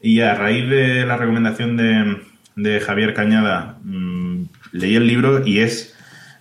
Y a raíz de la recomendación de, Javier Cañada, mm, leí el libro y es...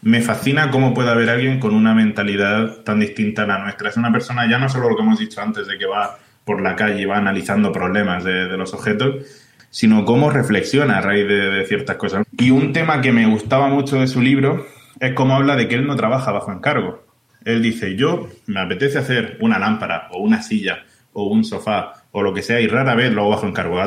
Me fascina cómo puede haber alguien con una mentalidad tan distinta a la nuestra. Es una persona, ya no solo lo que hemos dicho antes, de que va por la calle y va analizando problemas de, los objetos, sino cómo reflexiona a raíz de, de, ciertas cosas. Y un tema que me gustaba mucho de su libro es como habla de que él no trabaja bajo encargo. Él dice, yo me apetece hacer una lámpara o una silla o un sofá o lo que sea y rara vez lo hago bajo encargo. Ha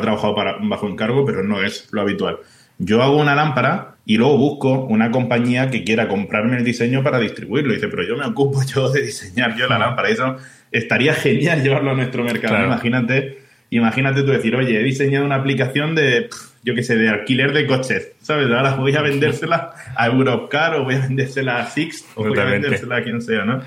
trabajado para, bajo encargo, pero no es lo habitual. Yo hago una lámpara y luego busco una compañía que quiera comprarme el diseño para distribuirlo. dice, pero yo me ocupo yo de diseñar yo la lámpara. Eso estaría genial llevarlo a nuestro mercado. Imagínate, imagínate tú decir, oye, he diseñado una aplicación de, yo qué sé, de alquiler de coches, ¿sabes? Ahora voy a vendérsela a Europcar o voy a vendérsela a Sixt o voy a vendérsela a quien sea, ¿no?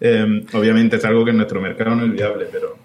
Em, obviamente es algo que en nuestro mercado no es viable, pero,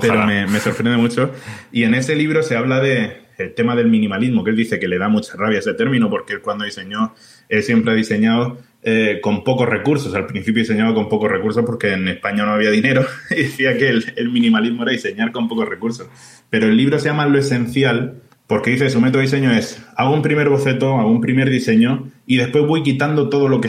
pero me, me, sorprende mucho. Y en ese libro se habla de el tema del minimalismo, que él dice que le da mucha rabia ese término, porque él cuando diseñó, él siempre ha diseñado eh, con pocos recursos. Al principio diseñaba con pocos recursos porque en España no había dinero y decía que el, minimalismo era diseñar con pocos recursos. Pero el libro se llama Lo Esencial porque dice su método de diseño es, hago un primer boceto, hago un primer diseño y después voy quitando todo lo que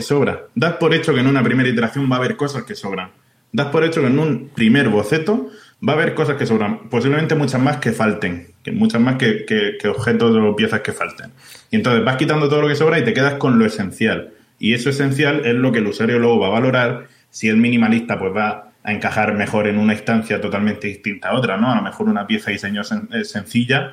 sobra. Das por hecho que en una primera iteración va a haber cosas que sobran. Das por hecho que en un primer boceto va a haber cosas que sobran. Posiblemente muchas más que falten. Que muchas más que objetos o piezas que falten. Y entonces vas quitando todo lo que sobra y te quedas con lo esencial. Y eso esencial es lo que el usuario luego va a valorar. Si es minimalista, pues va a encajar mejor en una instancia totalmente distinta a otra, ¿no? A lo mejor una pieza de diseño sencilla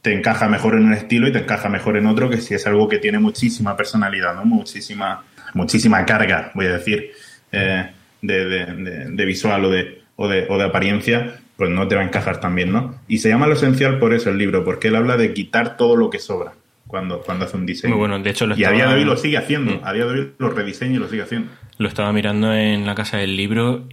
te encaja mejor en un estilo y te encaja mejor en otro que si es algo que tiene muchísima personalidad, ¿no? Muchísima, muchísima carga, voy a decir, eh, de, de, visual o de, o de, o de apariencia, pues no te va a encajar tan bien, ¿no? Y se llama lo esencial por eso el libro, porque él habla de quitar todo lo que sobra cuando, cuando hace un diseño. Muy bueno, de hecho lo Y a día de hoy lo sigue haciendo, mm. a día de hoy lo rediseña y lo sigue haciendo. Lo estaba mirando en la casa del libro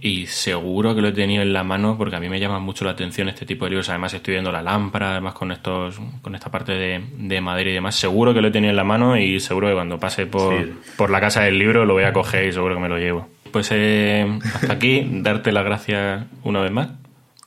y seguro que lo he tenido en la mano porque a mí me llama mucho la atención este tipo de libros. Además estoy viendo la lámpara, además con estos, con esta parte de, de madera y demás. Seguro que lo he tenido en la mano y seguro que cuando pase por, por la casa del libro lo voy a coger y seguro que me lo llevo. Pues eh, hasta aquí, darte las gracias una vez más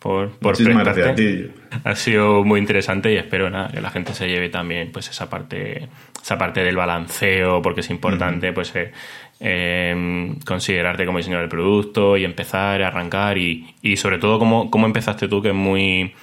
por, por prestarte. Ha sido muy interesante y espero nada, que la gente se lleve también pues esa parte, esa parte del balanceo, porque es importante pues eh, eh, considerarte como diseñador del producto y empezar, a arrancar y, y sobre todo cómo, cómo empezaste tú, que es muy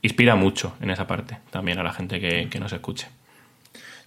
inspira mucho en esa parte también a la gente que, que nos escuche.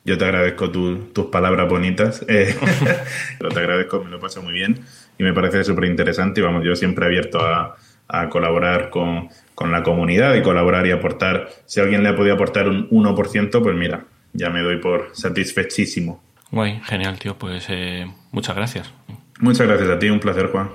Yo te agradezco tus palabras bonitas. Eh, te agradezco, me lo paso muy bien y me parece súper interesante. Y vamos, yo siempre abierto a, a colaborar con, con, la comunidad y colaborar y aportar. Si alguien le ha podido aportar un 1%, pues mira, ya me doy por satisfechísimo. Guay, genial, tío. Pues eh, muchas gracias. Muchas gracias a ti, un placer, Juan.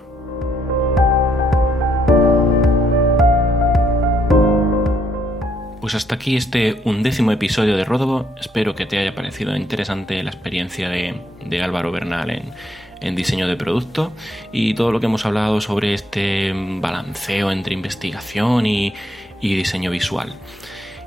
Pues hasta aquí este undécimo episodio de Rodobo. Espero que te haya parecido interesante la experiencia de, de Álvaro Bernal en, en diseño de producto y todo lo que hemos hablado sobre este balanceo entre investigación y, diseño visual.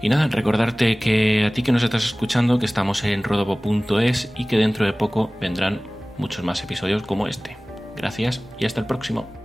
Y nada, recordarte que a ti que nos estás escuchando, que estamos en rodobo.es y que dentro de poco vendrán muchos más episodios como este. Gracias y hasta el próximo.